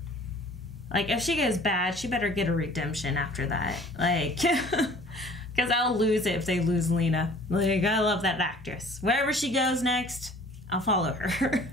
Like if she goes bad, she better get a redemption after that. Like cuz I'll lose it if they lose Lena. Like I love that actress. Wherever she goes next, I'll follow her.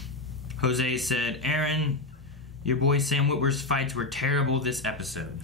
Jose said, Aaron, your boy Sam Witwer's fights were terrible this episode.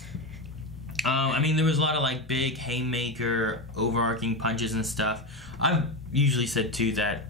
Um, I mean, there was a lot of like big haymaker, overarching punches and stuff. I've usually said too that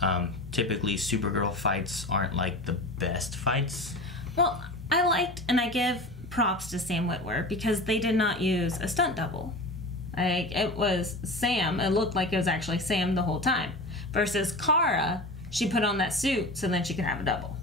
um, typically Supergirl fights aren't like the best fights. Well, I liked and I give props to Sam Witwer because they did not use a stunt double. Like it was Sam, it looked like it was actually Sam the whole time. Versus Kara, she put on that suit so then she could have a double.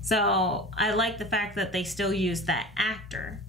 So I like the fact that they still used that actor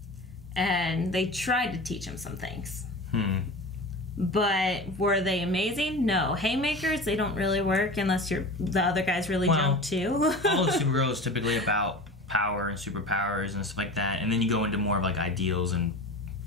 and they tried to teach him some things. Hmm. But were they amazing? No. Haymakers, they don't really work unless you're the other guys really Well, jump too. All of Supergirl is typically about power and superpowers and stuff like that, and then you go into more of like ideals and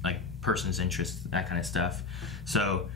like person's interests, that kind of stuff. So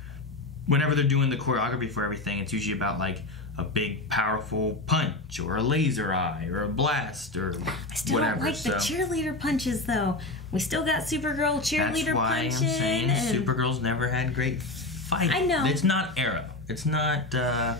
whenever they're doing the choreography for everything, it's usually about like a big powerful punch or a laser eye or a blast or I still whatever. don't like so the cheerleader punches though. We still got Supergirl cheerleader that's why punching. I'm saying and Supergirl's never had great fight. I know. It's not Arrow. It's not. uh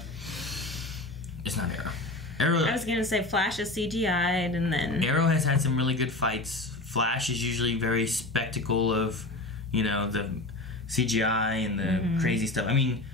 It's not Arrow. Arrow. I was gonna say Flash is CGI'd and then Arrow has had some really good fights. Flash is usually very spectacle of, you know, the CGI and the Mhm. crazy stuff. I mean,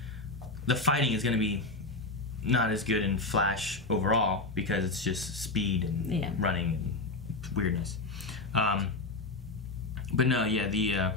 the fighting is going to be not as good in Flash overall because it's just speed and Yeah. running and weirdness. Um, but no, yeah, the uh,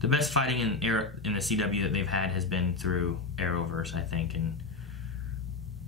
the best fighting in Arrow, in the CW that they've had has been through Arrowverse, I think, and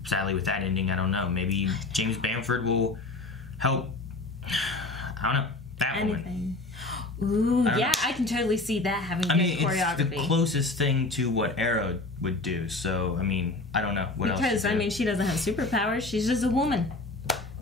sadly with that ending, I don't know. Maybe James Bamford will help. I don't know. Batwoman. anything. Ooh, yeah, know. I can totally see that having I mean, it's the closest thing to what Arrow would do. So, I mean, I don't know what else. because I mean, she doesn't have superpowers; she's just a woman.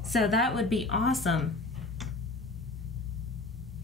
So that would be awesome.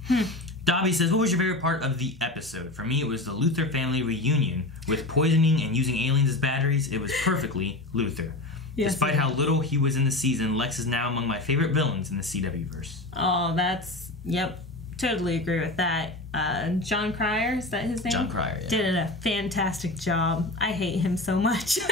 Hmm. Dobby says, "What was your favorite part of the episode? For me, it was the Luthor family reunion with poisoning and using aliens as batteries. It was perfectly Luthor. Yes, Despite how little he was in the season, Lex is now among my favorite villains in the CW verse. Oh, that's yep, totally agree with that. Uh, Jon Cryer, is that his name? Jon Cryer, yeah. Did a fantastic job. I hate him so much.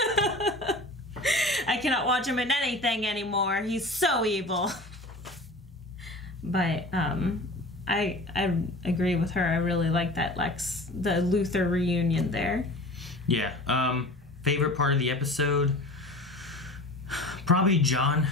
I cannot watch him in anything anymore. He's so evil. But um, I I agree with her. I really like that Lex the Luthor reunion there. Yeah. Um, favorite part of the episode? Probably John.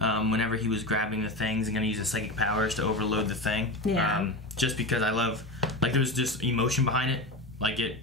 Um, whenever he was grabbing the things and gonna use his psychic powers to overload the thing. Yeah. Um, just because I love, like, there was just emotion behind it. Like it,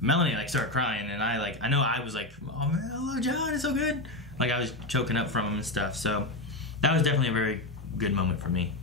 Melanie like started crying, and I like I know I was like, oh man, I love John. It's so good. Like I was choking up from him and stuff. So that was definitely a very good moment for me.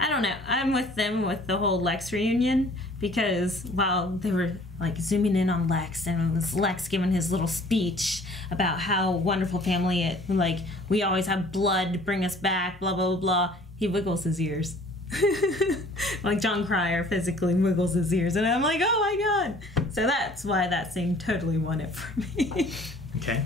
I don't know. I'm with them with the whole Lex reunion because while they were like zooming in on Lex and it was Lex giving his little speech about how wonderful family it like we always have blood to bring us back, blah blah blah blah. He wiggles his ears. like Jon Cryer physically wiggles his ears and I'm like, oh my god. So that's why that scene totally won it for me. Okay.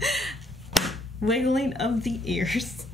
Wiggling of the ears.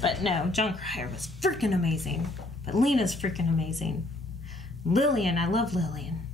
But no, Jon Cryer was freaking amazing. But Lena's freaking amazing. Lillian, I love Lillian.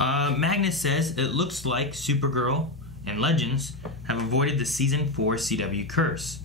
Uh, Magnus says it looks like Supergirl and Legends have avoided the season 4 CW curse.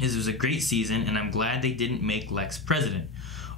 This was a great season, and I'm glad they didn't make Lex president.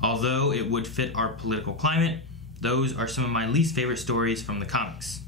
Although it would fit our political climate, those are some of my least favorite stories from the comics.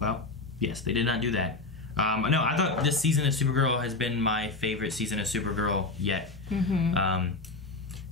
Well, yes, they did not do that. Um, no, I thought this season of Supergirl has been my favorite season of Supergirl yet. Mm-hmm. Um,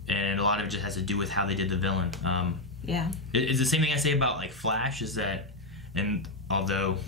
and a lot of it just has to do with how they did the villain. Um, Yeah. it- It's the same thing I say about like Flash is that, and although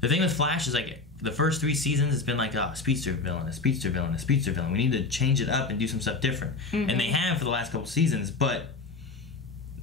the thing with Flash is like the first three seasons it's been like oh, a speedster villain, a speedster villain, a speedster villain. We need to change it up and do some stuff different, and they Mhm. have for the last couple seasons, but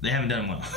they haven't done well.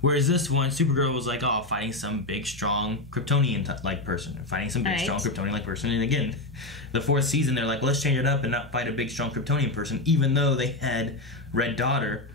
Whereas this one, Supergirl was like, oh, fighting some big, strong Kryptonian t- like person, fighting some big, Right. strong Kryptonian like person. And again, the fourth season, they're like, let's change it up and not fight a big, strong Kryptonian person, even though they had Red Daughter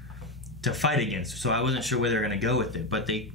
to fight against. So I wasn't sure where they're going to go with it, but they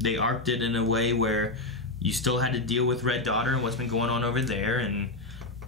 they arced it in a way where you still had to deal with Red Daughter and what's been going on over there, and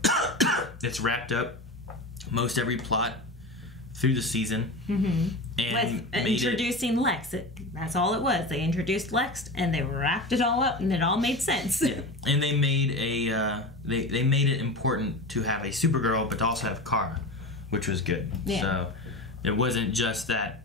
it's wrapped up most every plot through the season. Mm-hmm. And With made it- introducing Lex. It, that's all it was. They introduced Lex and they wrapped it all up and it all made sense. and they made a uh, they they made it important to have a Supergirl, but to also have Kara, which was good. Yeah. So it wasn't just that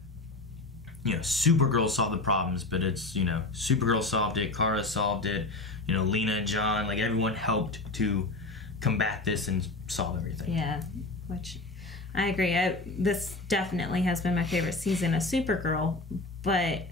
you know Supergirl solved the problems, but it's you know Supergirl solved it, Kara solved it, you know Lena, and John, like everyone helped to combat this and solve everything. Yeah, which I agree. I, this definitely has been my favorite season of Supergirl, but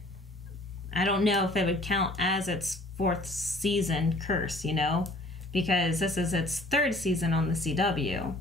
I don't know if it would count as its fourth season curse, you know, because this is its third season on the CW.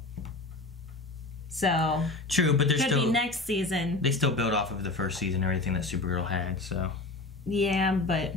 So True, but could there's still be next season. they still build off of the first season, everything that Supergirl had. So Yeah, but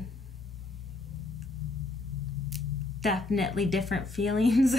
definitely different feelings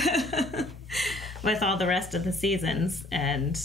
with all the rest of the seasons, and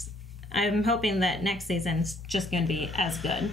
I'm hoping that next season's just going to be as good.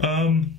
Um,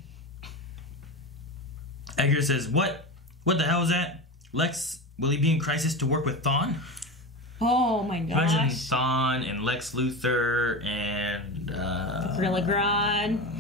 Edgar says, "What? What the hell is that? Lex, will he be in crisis to work with Thawne? Oh my Imagine gosh, Thawne and Lex Luthor and uh,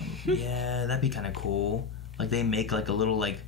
yeah, that'd be kind of cool. Like they make like a little like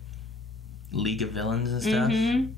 League of Villains and stuff. Mhm.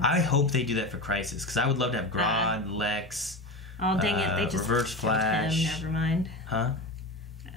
I hope they do that for Crisis because I would love to have Grodd, Lex. Oh dang it! They uh, just Reverse Flash. Him. Never mind. Huh?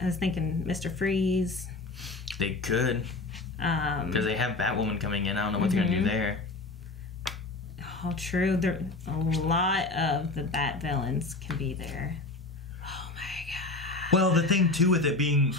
I was thinking Mr. Freeze. They could Um, because they have Batwoman coming in. I don't know what they're gonna do Mhm. there. oh, true. There, a lot of the Bat villains can be there. Oh my god. Well, the thing too with it being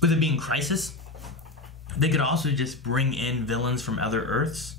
with it being Crisis, they could also just bring in villains from other Earths.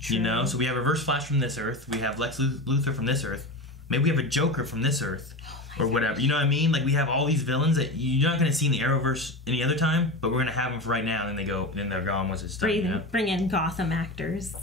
You know, so we have Reverse Flash from this Earth, we have Lex Lu- Luthor from this Earth, maybe we have a Joker from this Earth, oh or whatever. You know what I mean? Like we have all these villains that you're not going to see in the Arrowverse any other time, but we're going to have them for right now, and then they go, and then they're gone once it's done. Bring, You know? bring in Gotham actors.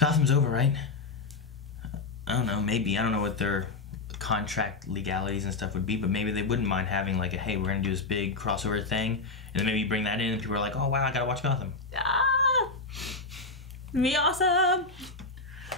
Gotham's over, right? I don't know. Maybe I don't know what their contract legalities and stuff would be, but maybe they wouldn't mind having like a hey, we're gonna do this big crossover thing, and then maybe bring that in, and people are like, oh wow, I gotta watch Gotham. Ah, be awesome.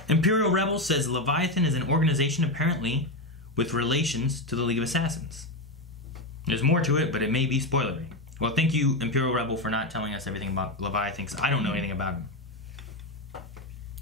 Imperial Rebel says Leviathan is an organization apparently with relations to the League of Assassins. There's more to it, but it may be spoilery. Well, thank you, Imperial Rebel, for not telling us everything about Leviathan, 'cause I don't know anything about him.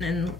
And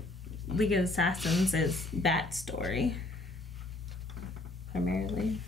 League of Assassins is that story. Primarily.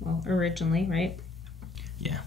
Well, originally, right? Yeah.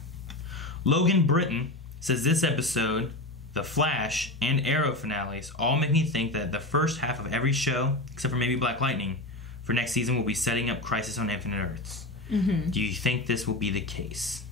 Logan Britton says this episode, The Flash, and Arrow finales all make me think that the first half of every show, except for maybe Black Lightning, for next season will be setting up Crisis on Infinite Earths. Mm-hmm. Do you think this will be the case?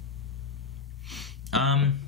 Um,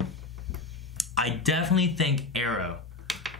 I definitely think Arrow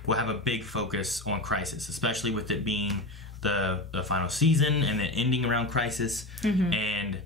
will have a big focus on Crisis, especially with it being the the final season and then ending around Crisis. Mhm. And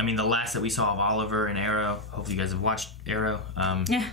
I mean, the last that we saw of Oliver and Arrow. Hopefully, you guys have watched Arrow. Um, Yeah.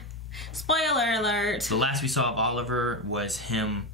Spoiler alert. the last we saw of Oliver was him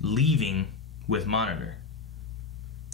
leaving with Monitor.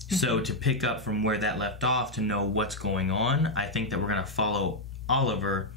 So to pick up from where that left off to know what's going on, I think that we're gonna follow Oliver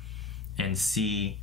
and see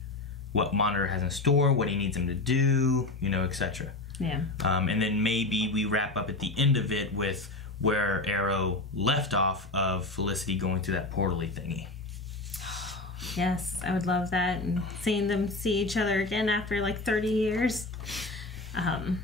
what Monitor has in store, what he needs him to do, you know, etc. Yeah. Um, and then maybe we wrap up at the end of it with where Arrow left off of Felicity going through that portally thingy. Yes, I would love that and seeing them see each other again after like 30 years. Um,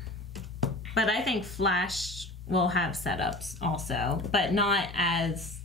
but I think Flash will have setups also, but not as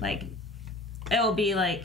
like it'll be like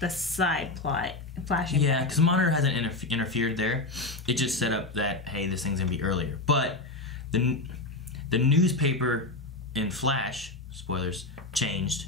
the side plot flashing. Yeah, because Monitor hasn't interf- interfered there. It just set up that hey, this thing's gonna be earlier. But the the newspaper in Flash spoilers changed,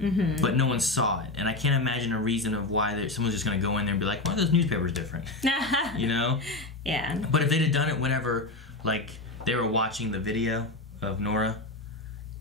Mhm. but no one saw it, and I can't imagine a reason of why someone's just gonna go in there and be like, why are those newspapers different? you know. yeah. But if they'd have done it whenever like they were watching the video of Nora,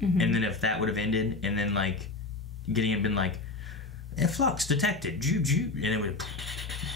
Mhm. and then if that would have ended, and then like Gideon been like, "A flux detected," Ju- ju," and it would,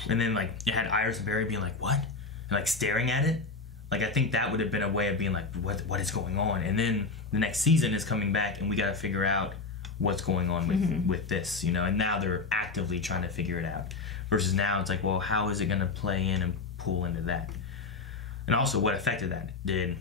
and then like it had Iris and Barry being like, "What?" and like staring at it. Like I think that would have been a way of being like, "What? What is going on?" And then the next season is coming back, and we got to figure out what's going on with Mhm. with this, you know. And now they're actively trying to figure it out. Versus now, it's like, well, how is it going to play in and pull into that? And also, what affected that? Did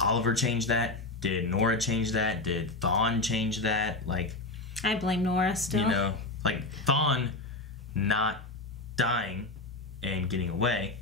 Oliver change that? Did Nora change that? Did Thawne change that? Like, I blame Nora still. you know, like Thawne not dying and getting away,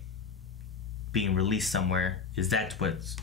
being released somewhere, is that what's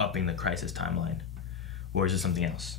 upping the crisis timeline? Or is it something else?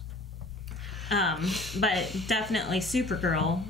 Um, but definitely Supergirl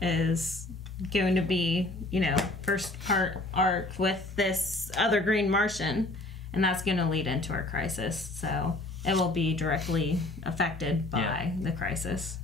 is going to be, you know, first part arc with this other Green Martian, and that's going to lead into our crisis. So it will be directly affected by Yeah. the crisis.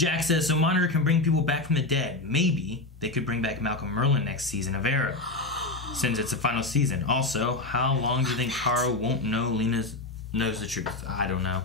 Jack says so Monitor can bring people back from the dead. Maybe they could bring back Malcolm Merlyn next season of Arrow. Since it's the final season. Also, how long do you think Kara won't know Lena knows the truth? I don't know.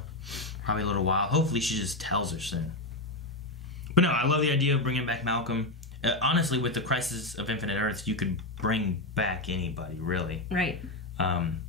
Probably a little while. Hopefully she just tells her soon. But no, I love the idea of bringing back Malcolm. Uh, honestly, with the Crisis of Infinite Earths, you could bring back anybody, really. Right. Um,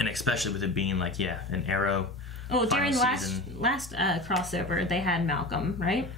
and especially with it being like, yeah, an Arrow. Oh, during last season. last uh, crossover, they had Malcolm, right?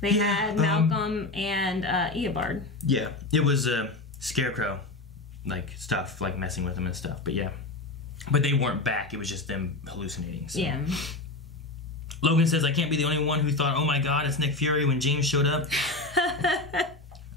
They Yeah, had um, Malcolm and uh, Eobard. Yeah, it was uh, Scarecrow, like stuff, like messing with them and stuff. But yeah, but they weren't back. It was just them hallucinating. So. Yeah. Logan says I can't be the only one who thought, "Oh my God, it's Nick Fury" when James showed up.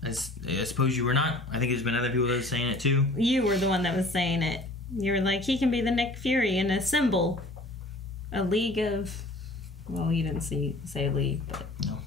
I suppose you were not. I think there's been other people that are saying it too. You were the one that was saying it. You were like, he can be the Nick Fury and a symbol. A league of. Well, you didn't see say league, but. no.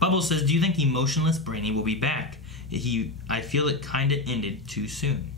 Bubbles says, "Do you think emotionless Brainy will be back? He, I feel it kind of ended too soon."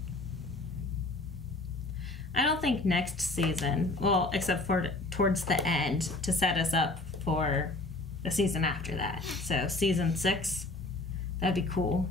I don't think next season, well, except for towards the end to set us up for the season after that. So, season six, that'd be cool.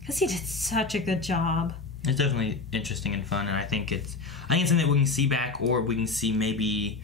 Because he did such a good job. It's definitely interesting and fun, and I think it's I think it's something that we can see back, or we can see maybe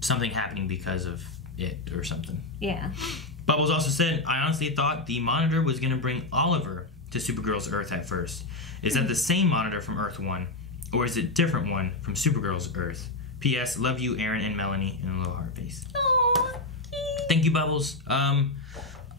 something happening because of it or something. Yeah. Bubbles also said, I honestly thought the monitor was going to bring Oliver to Supergirl's Earth at first. Is that the same monitor from Earth 1, or is it a different one from Supergirl's Earth? P.S. Love you, Aaron and Melanie, and a little heart face. Aww. Thank you, Bubbles. Um,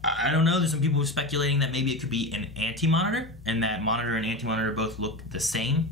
I I don't know. There's some people speculating that maybe it could be an anti-monitor, and that monitor and anti-monitor both look the same.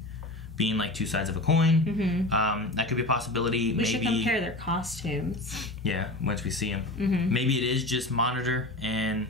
Being like two sides of a coin. Mhm. Um, that could be a possibility. We Maybe should compare their costumes. yeah, once we see him. Mhm. Maybe it is just Monitor and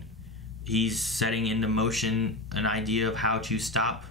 he's setting into motion an idea of how to stop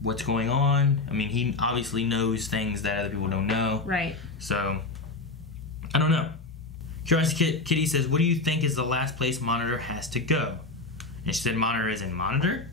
what's going on. I mean, he obviously knows things that other people don't know. Right. So, I don't know. Curiosity Kitty says, What do you think is the last place Monitor has to go? And she said, Monitor is in Monitor?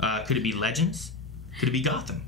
Uh, could it be Legends? Could it be Gotham?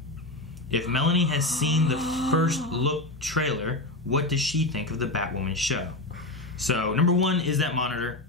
If Melanie has seen the first look trailer, what does she think of the Batwoman show? So, number one is that Monitor.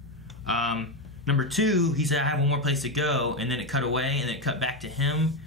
Um, number two, he said, I have one more place to go, and then it cut away, and then it cut back to him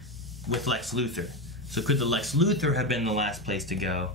with Lex Luthor. So, could the Lex Luthor have been the last place to go?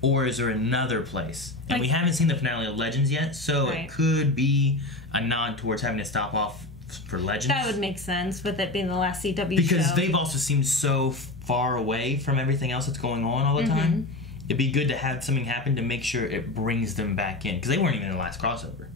Or is there another place? And we haven't seen the finale of Legends yet, so Right. it could be a nod towards having to stop off for Legends. That would make sense with it being the last CW because show. they've also seemed so far away from everything else that's going on all the time. It'd be good to have something happen to make sure it brings them back in because they weren't even in the last crossover.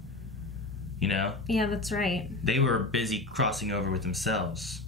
You know, Yeah, that's right. they were busy crossing over with themselves.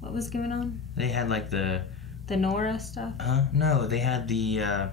What was going on? They had like the The Nora stuff. uh, no, they had the uh,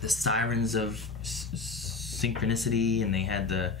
the sirens of s- synchronicity, and they had the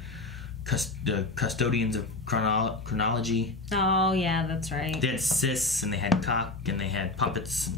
cus- the custodians of chronolo- chronology. Oh yeah, that's right. They had sis, and they had cock, and they had puppets.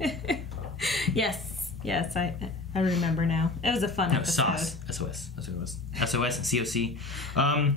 And, Yes, yes, I I remember now. It was a fun no, episode. sauce. SOS. That's what it was. SOS and COC. Um,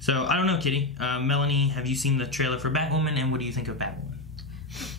so I don't know, Kitty. Uh, Melanie, have you seen the trailer for Batwoman, and what do you think of Batwoman?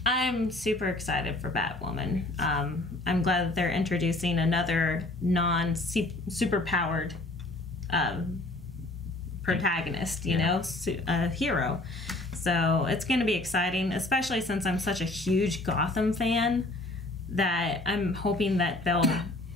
I'm super excited for Batwoman. Um, I'm glad that they're introducing another non super powered um, protagonist, you know, a hero. So it's going to be exciting, especially since I'm such a huge Gotham fan that I'm hoping that they'll,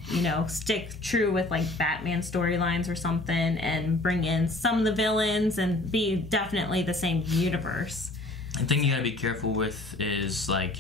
you know, stick true with like Batman storylines or something and bring in some of the villains and be definitely the same universe. The thing you gotta be careful with is like,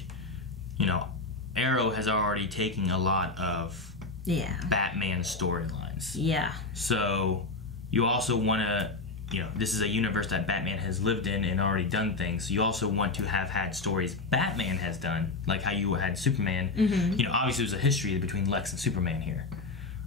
you know, Arrow has already taken a lot of Yeah. Batman storylines. Yeah. So you also want to, you know, this is a universe that Batman has lived in and already done things. So you also want to have had stories Batman has done, like how you had Superman. Mhm. You know, obviously there's a history between Lex and Superman here.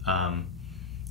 Um,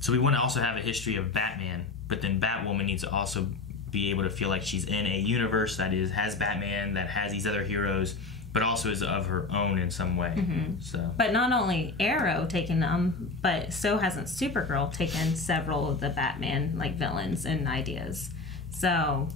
so we want to also have a history of Batman, but then Batwoman needs to also be able to feel like she's in a universe that is has Batman, that has these other heroes, but also is of her own in some way. Mhm. So But not only Arrow taken them, but so hasn't Supergirl taken several of the Batman like villains and ideas. So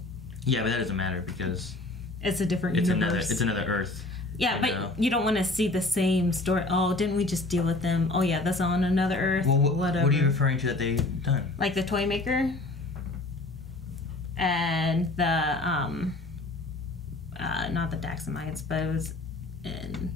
yeah, but that doesn't matter because it's a different it's universe. another it's another Earth. yeah, you but know? you don't want to see the same story. Oh, didn't we just deal with them? Oh yeah, that's on another Earth. Well, what, what are you referring to that they've done? like the toy maker and the um uh not the Daxamites, but it was in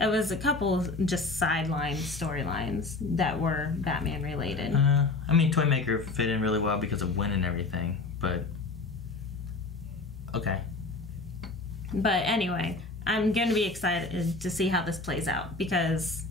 it was a couple just sideline storylines that were Batman related. Uh, I mean, Toymaker fit in really well because of Winn and everything, but okay. But anyway, I'm going to be excited to see how this plays out because,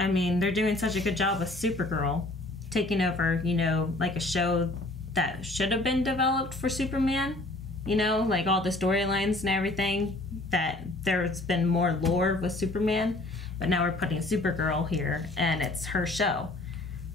I mean, they're doing such a good job with Supergirl taking over, you know, like a show that should have been developed for Superman, you know, like all the storylines and everything, that there's been more lore with Superman, but now we're putting Supergirl here and it's her show.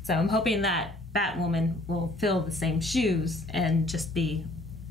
So I'm hoping that Batwoman will fill the same shoes and just be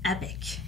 epic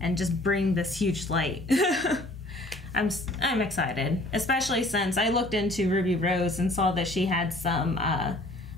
and just bring this huge light. I'm I'm excited, especially since I looked into Ruby Rose and saw that she had some uh,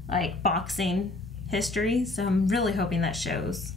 like boxing history. So I'm really hoping that shows.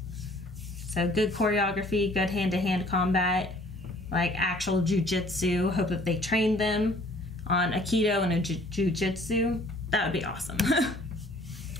So good choreography, good hand to hand combat, like actual jujitsu. Hope that they train them on aikido and a ju- jujitsu. That would be awesome.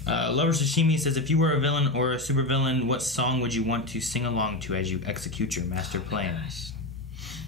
Uh, Lover Sashimi says, if you were a villain or a supervillain, what song would you want to sing along to as you execute your master plans?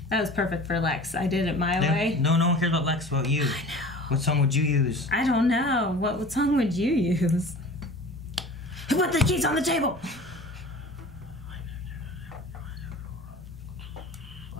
that was perfect for Lex. I did it my No, way. no, no one cares about Lex. About you. I know. What song would you use? I don't know. What, what song would you use? Who put the keys on the table?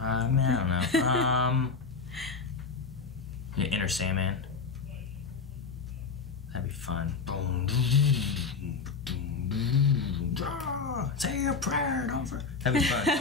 I mean, I don't know. um, yeah, Enter Sandman. That'd be fun. Boom, boom, boom, boom, draw. Say a prayer, don't for. That'd be fun.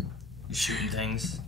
Shooting things.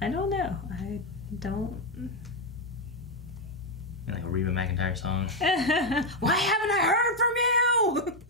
I don't know. I don't. Like a Reba McEntire song. Why haven't I heard from you?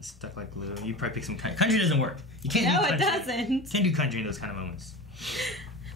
Stuck like glue. You probably pick some country. Country doesn't work. You can't. No, do it country. doesn't. Can't do country in those kind of moments.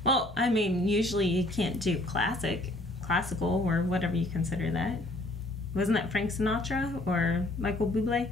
Well, I mean, usually you can't do classic, classical, or whatever you consider that. Wasn't that Frank Sinatra or Michael Bublé?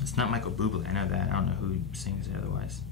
It's not Michael Bublé. I know that. I don't know who sings it otherwise.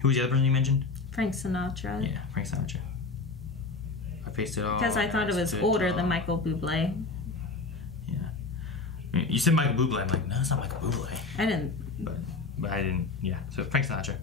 Who was the other person you mentioned? Frank Sinatra. Yeah, Frank Sinatra. I faced it all. Because I thought it was older than Michael Bublé. You said Michael Bublé. I'm like, no, it's not Michael Bublé. I didn't. But, but I didn't. Yeah. So Frank Sinatra.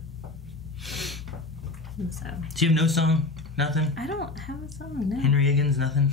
So Do you have no song? Nothing. I don't have a song. No. Henry Higgins. Nothing.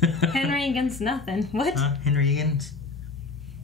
Henry Higgins. nothing. What? Huh? Henry Higgins.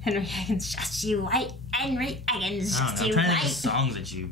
Henry Higgins, just you white. Henry Higgins, I just don't know. I'm you trying to think songs that you.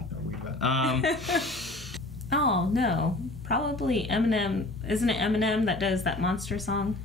are weird about. Um. Oh no, probably Eminem. Isn't it Eminem that does that monster song?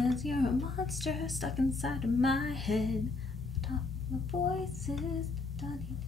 Cause you're a monster stuck inside of my head. Top of voices. dun-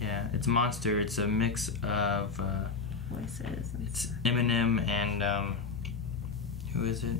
Yeah, it's Monster. It's a mix of uh, voices. it's Eminem and um, who is it?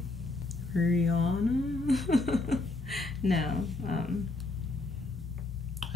Rihanna. no. Um.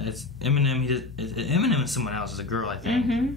It's Eminem. He does, it, it- Eminem and someone else. It's a girl, I think. Mhm.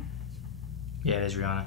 Yeah, it is Rihanna.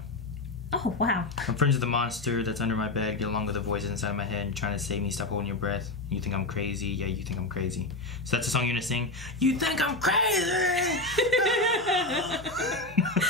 Oh wow. I'm friends with the monster that's under my bed. Get along with the voices inside my head, trying to save me. Stop holding your breath. You think I'm crazy? Yeah, you think I'm crazy. So that's the song you're gonna sing. You think I'm crazy?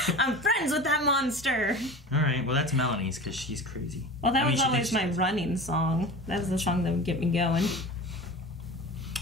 I'm friends with that monster. All right. Well, that's Melanie's because she's crazy. Well, that I mean, was always my running song. That was the song that would get me going.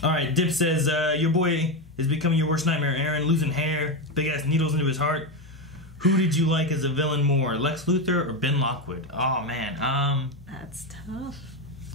All right, Dip says uh, your boy is becoming your worst nightmare. Aaron losing hair, big ass needles into his heart. Who did you like as a villain more, Lex Luthor or Ben Lockwood? Oh man, um, That's tough.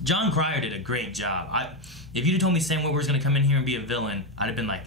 Jon Cryer did a great job. I, if you'd have told me Sam Witwer's gonna come in here and be a villain, I'd have been like,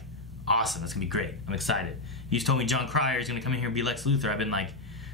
awesome, that's gonna be great. I'm excited. You just told me Jon Cryer is gonna come in here and be Lex Luthor. I've been like,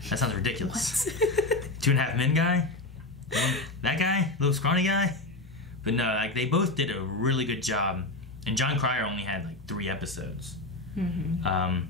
that sounds ridiculous. Two and a Half Men guy, that guy, little scrawny guy. But no, like they both did a really good job. And Jon Cryer only had like three episodes. Mm-hmm. Um,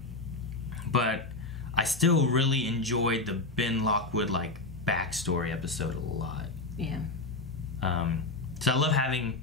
but I still really enjoyed the Ben Lockwood like backstory episode a lot. Yeah. Um, so I love having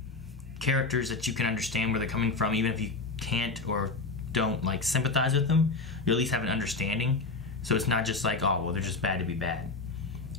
characters that you can understand where they're coming from, even if you can't or don't like sympathize with them. You at least have an understanding. So it's not just like, oh, well, they're just bad to be bad.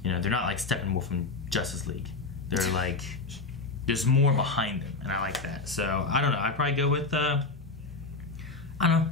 You know, they're not like Steppenwolf from Justice League. They're like, there's more behind them, and I like that. So I don't know. I'd probably go with, uh, I don't know.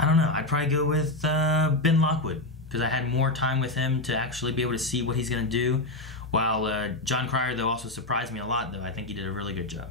I don't know. I'd probably go with uh, Ben Lockwood because I had more time with him to actually be able to see what he's going to do. While uh, Jon Cryer, though, also surprised me a lot, though. I think he did a really good job.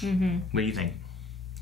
Mm-hmm. What do you think?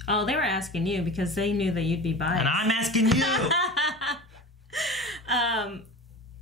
Oh, they were asking you because they knew that you'd be biased. And I'm asking you. um,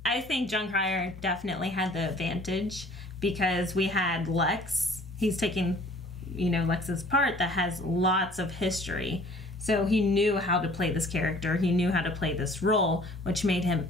I think Jon Cryer definitely had the advantage because we had Lex. He's taking, you know, Lex's part that has lots of history. So he knew how to play this character. He knew how to play this role, which made him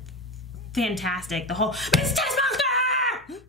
fantastic. The whole Miss Monster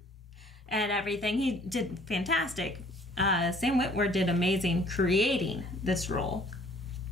and everything. He did fantastic. Uh, Sam Witwer did amazing creating this role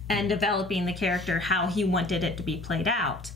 and developing the character how he wanted it to be played out.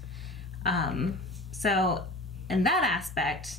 Um, so, in that aspect,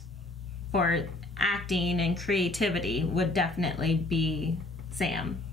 for acting and creativity, would definitely be Sam.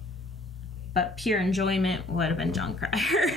But pure enjoyment would have been Jon Cryer.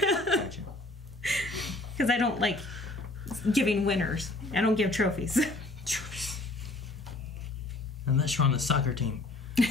Because I don't like giving winners. I don't give trophies. Unless you're on the soccer team.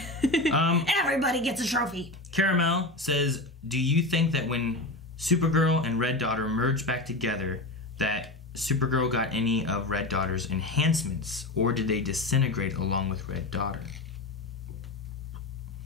um, Everybody gets a trophy. Caramel says, "Do you think that when Supergirl and Red Daughter merged back together, that Supergirl got any of Red Daughter's enhancements, or did they disintegrate along with Red Daughter?"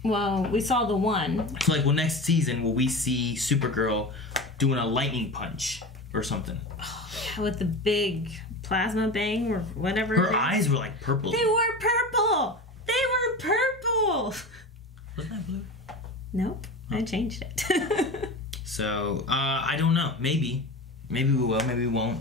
Well, we saw the one. So, like, well, next season will we see Supergirl doing a lightning punch or something? with the big plasma bang or whatever. Her eyes were like purple. They were purple. They were purple. Wasn't that blue? Nope, I changed it. So uh, I don't know. Maybe, maybe we will. Maybe we won't.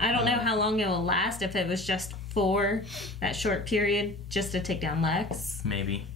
I don't know how long it will last. If it was just for that short period, just to take down Lex. Maybe.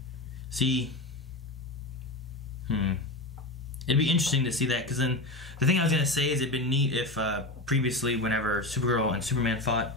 See. Hmm. It'd be interesting to see that because then the thing I was gonna say is it'd been neat if uh, previously, whenever Supergirl and Superman fought,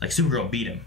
like Supergirl beat him.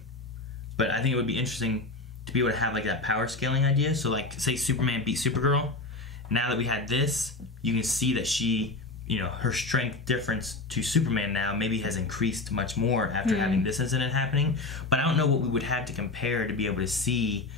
But I think it would be interesting to be able to have like that power scaling idea. So like, say Superman beat Supergirl. Now that we had this, you can see that she, you know, her strength difference to Superman now maybe has increased much more after Hmm. having this incident happening. But I don't know what we would have to compare to be able to see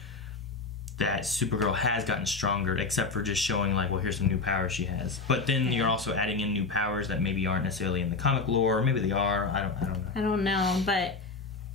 that Supergirl has gotten stronger, except for just showing like, well, here's some new powers she has. But then you're also adding in new powers that maybe aren't necessarily in the comic lore, or maybe they are. I don't, I don't know. I don't know, but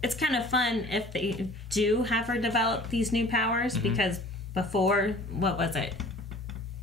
it's kind of fun if they do have her develop these new powers Mhm. because before, what was it?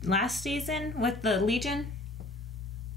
Last season with the Legion?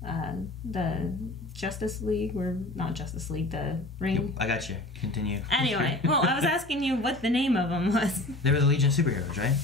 Uh, the Justice League, or not Justice League, the Ring. I got you. Continue. Anyway, well, I was asking you what the name of them was. They were the Legion Superheroes, right?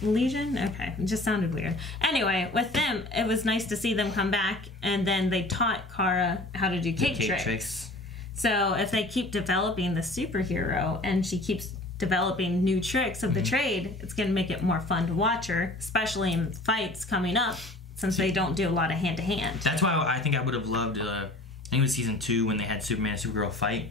Legion? Okay, it just sounded weird. Anyway, with them, it was nice to see them come back, and then they taught Kara how to do cake, cake tricks. tricks. So if they keep developing the superhero and she keeps developing new tricks of the Mm-hmm. trade, it's going to make it more fun to watch her, especially in fights coming up, since they don't do a lot of hand to hand. That's why I think I would have loved. Uh, I think it was season two when they had Superman and Supergirl fight.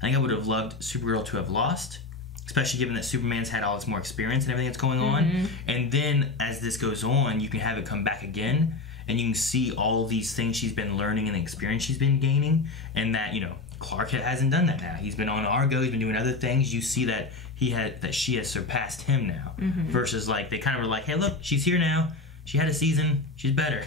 I think I would have loved Supergirl to have lost, especially given that Superman's had all this more experience and everything that's going on. Mhm. And then as this goes on, you can have it come back again, and you can see all these things she's been learning and the experience she's been gaining, and that you know Clark hasn't done that now. He's been on Argo. He's been doing other things. You see that he had that she has surpassed him now. Mhm. Versus like they kind of were like, hey, look, she's here now. She had a season. She's better.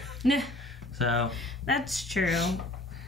Nah, So That's true.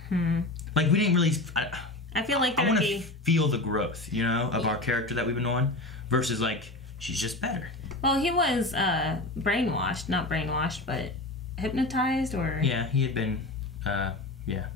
Hmm. like we didn't really. I, I feel like I want to be. feel the growth, you know, of our character that we've been on, versus like she's just better. Well, he was uh, brainwashed, not brainwashed, but hypnotized or Yeah, he had been. Uh, yeah.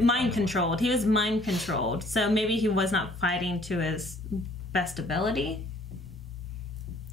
Mind controlled. He was mind controlled, so maybe he was not fighting to his best ability.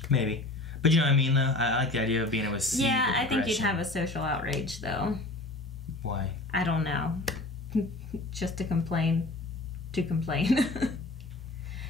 Maybe, but you know what I mean. Though I like the idea of being able to see. yeah, I think you'd have a social outrage, though. Why? I don't know. Just to complain, to complain.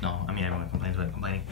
No, I mean everyone complains about complaining.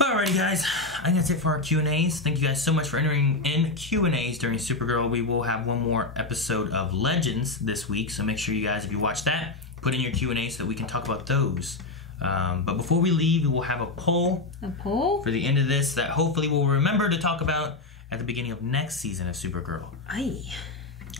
Alrighty, guys. I think that's it for our Q and A's. Thank you guys so much for entering in Q and A's during Supergirl. We will have one more episode of Legends this week, so make sure you guys, if you watch that, put in your Q and A so that we can talk about those. Um, but before we leave, we will have a poll a poll for the end of this that hopefully we'll remember to talk about at the beginning of next season of Supergirl. Aye.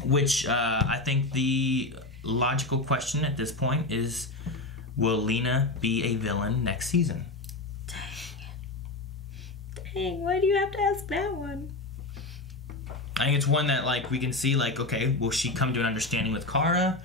Which uh, I think the logical question at this point is Will Lena be a villain next season? Dang, Dang, why do you have to ask that one? I think it's one that like we can see like okay, will she come to an understanding with Kara?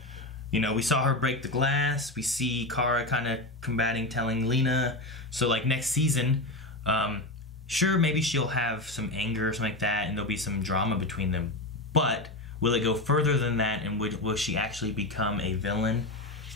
You know, we saw her break the glass. We see Kara kind of combating, telling Lena. So like next season, um, sure maybe she'll have some anger or something like that, and there'll be some drama between them. But will it go further than that, and will, will she actually become a villain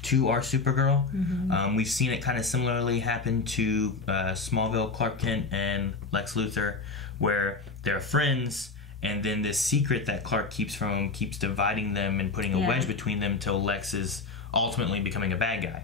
to our Supergirl? Mhm. Um, we've seen it kind of similarly happen to uh, Smallville, Clark Kent, and Lex Luthor, where they're friends, and then this secret that Clark keeps from him keeps dividing them and putting a Yeah. wedge between them till Lex is ultimately becoming a bad guy.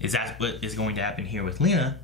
Is that what is going to happen here with Lena?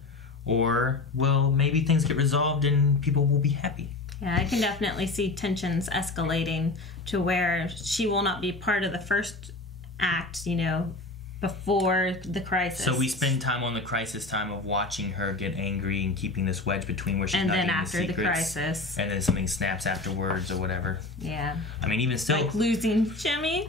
Or well, maybe things get resolved and people will be happy? Yeah, I can definitely see tensions escalating to where she will not be part of the first act, you know, before the crisis. So we spend time on the crisis time of watching her get angry and keeping this wedge between where she's And not then after the secrets, crisis. and then something snaps afterwards or whatever. Yeah. I mean, even still, Like losing Jimmy.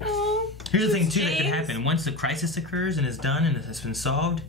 Oh, here's the thing too that could happen. Once the crisis occurs and is done and it has been solved,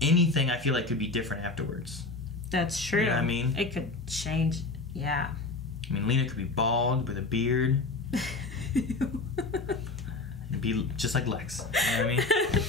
anything I feel like could be different afterwards. That's true. You know what I mean? It could change. Yeah. I mean, Lena could be bald with a beard. be just like Lex. You know what I mean?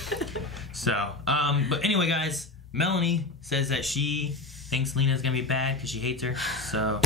so, um, but anyway, guys, Melanie says that she thinks Lena's gonna be bad because she hates her. So,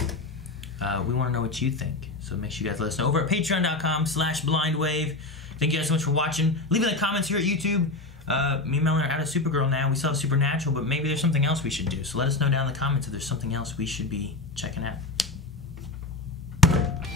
uh, we want to know what you think. So make sure you guys let us know over at patreon.com slash blindwave. Thank you guys so much for watching. Leave in the comments here at YouTube. Uh, me and Melanie are out of Supergirl now. We still have Supernatural, but maybe there's something else we should do. So let us know down in the comments if there's something else we should be checking out.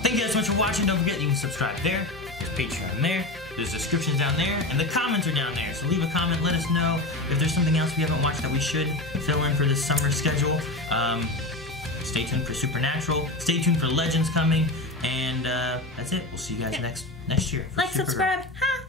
Thank you guys so much for watching. Don't forget you can subscribe there. Patreon there. There's descriptions down there, and the comments are down there. So leave a comment. Let us know if there's something else we haven't watched that we should fill in for this summer schedule. Um, stay tuned for Supernatural. Stay tuned for Legends coming, And uh, that's it. We'll see you guys next next year. for Like, Supergirl. subscribe. Ha!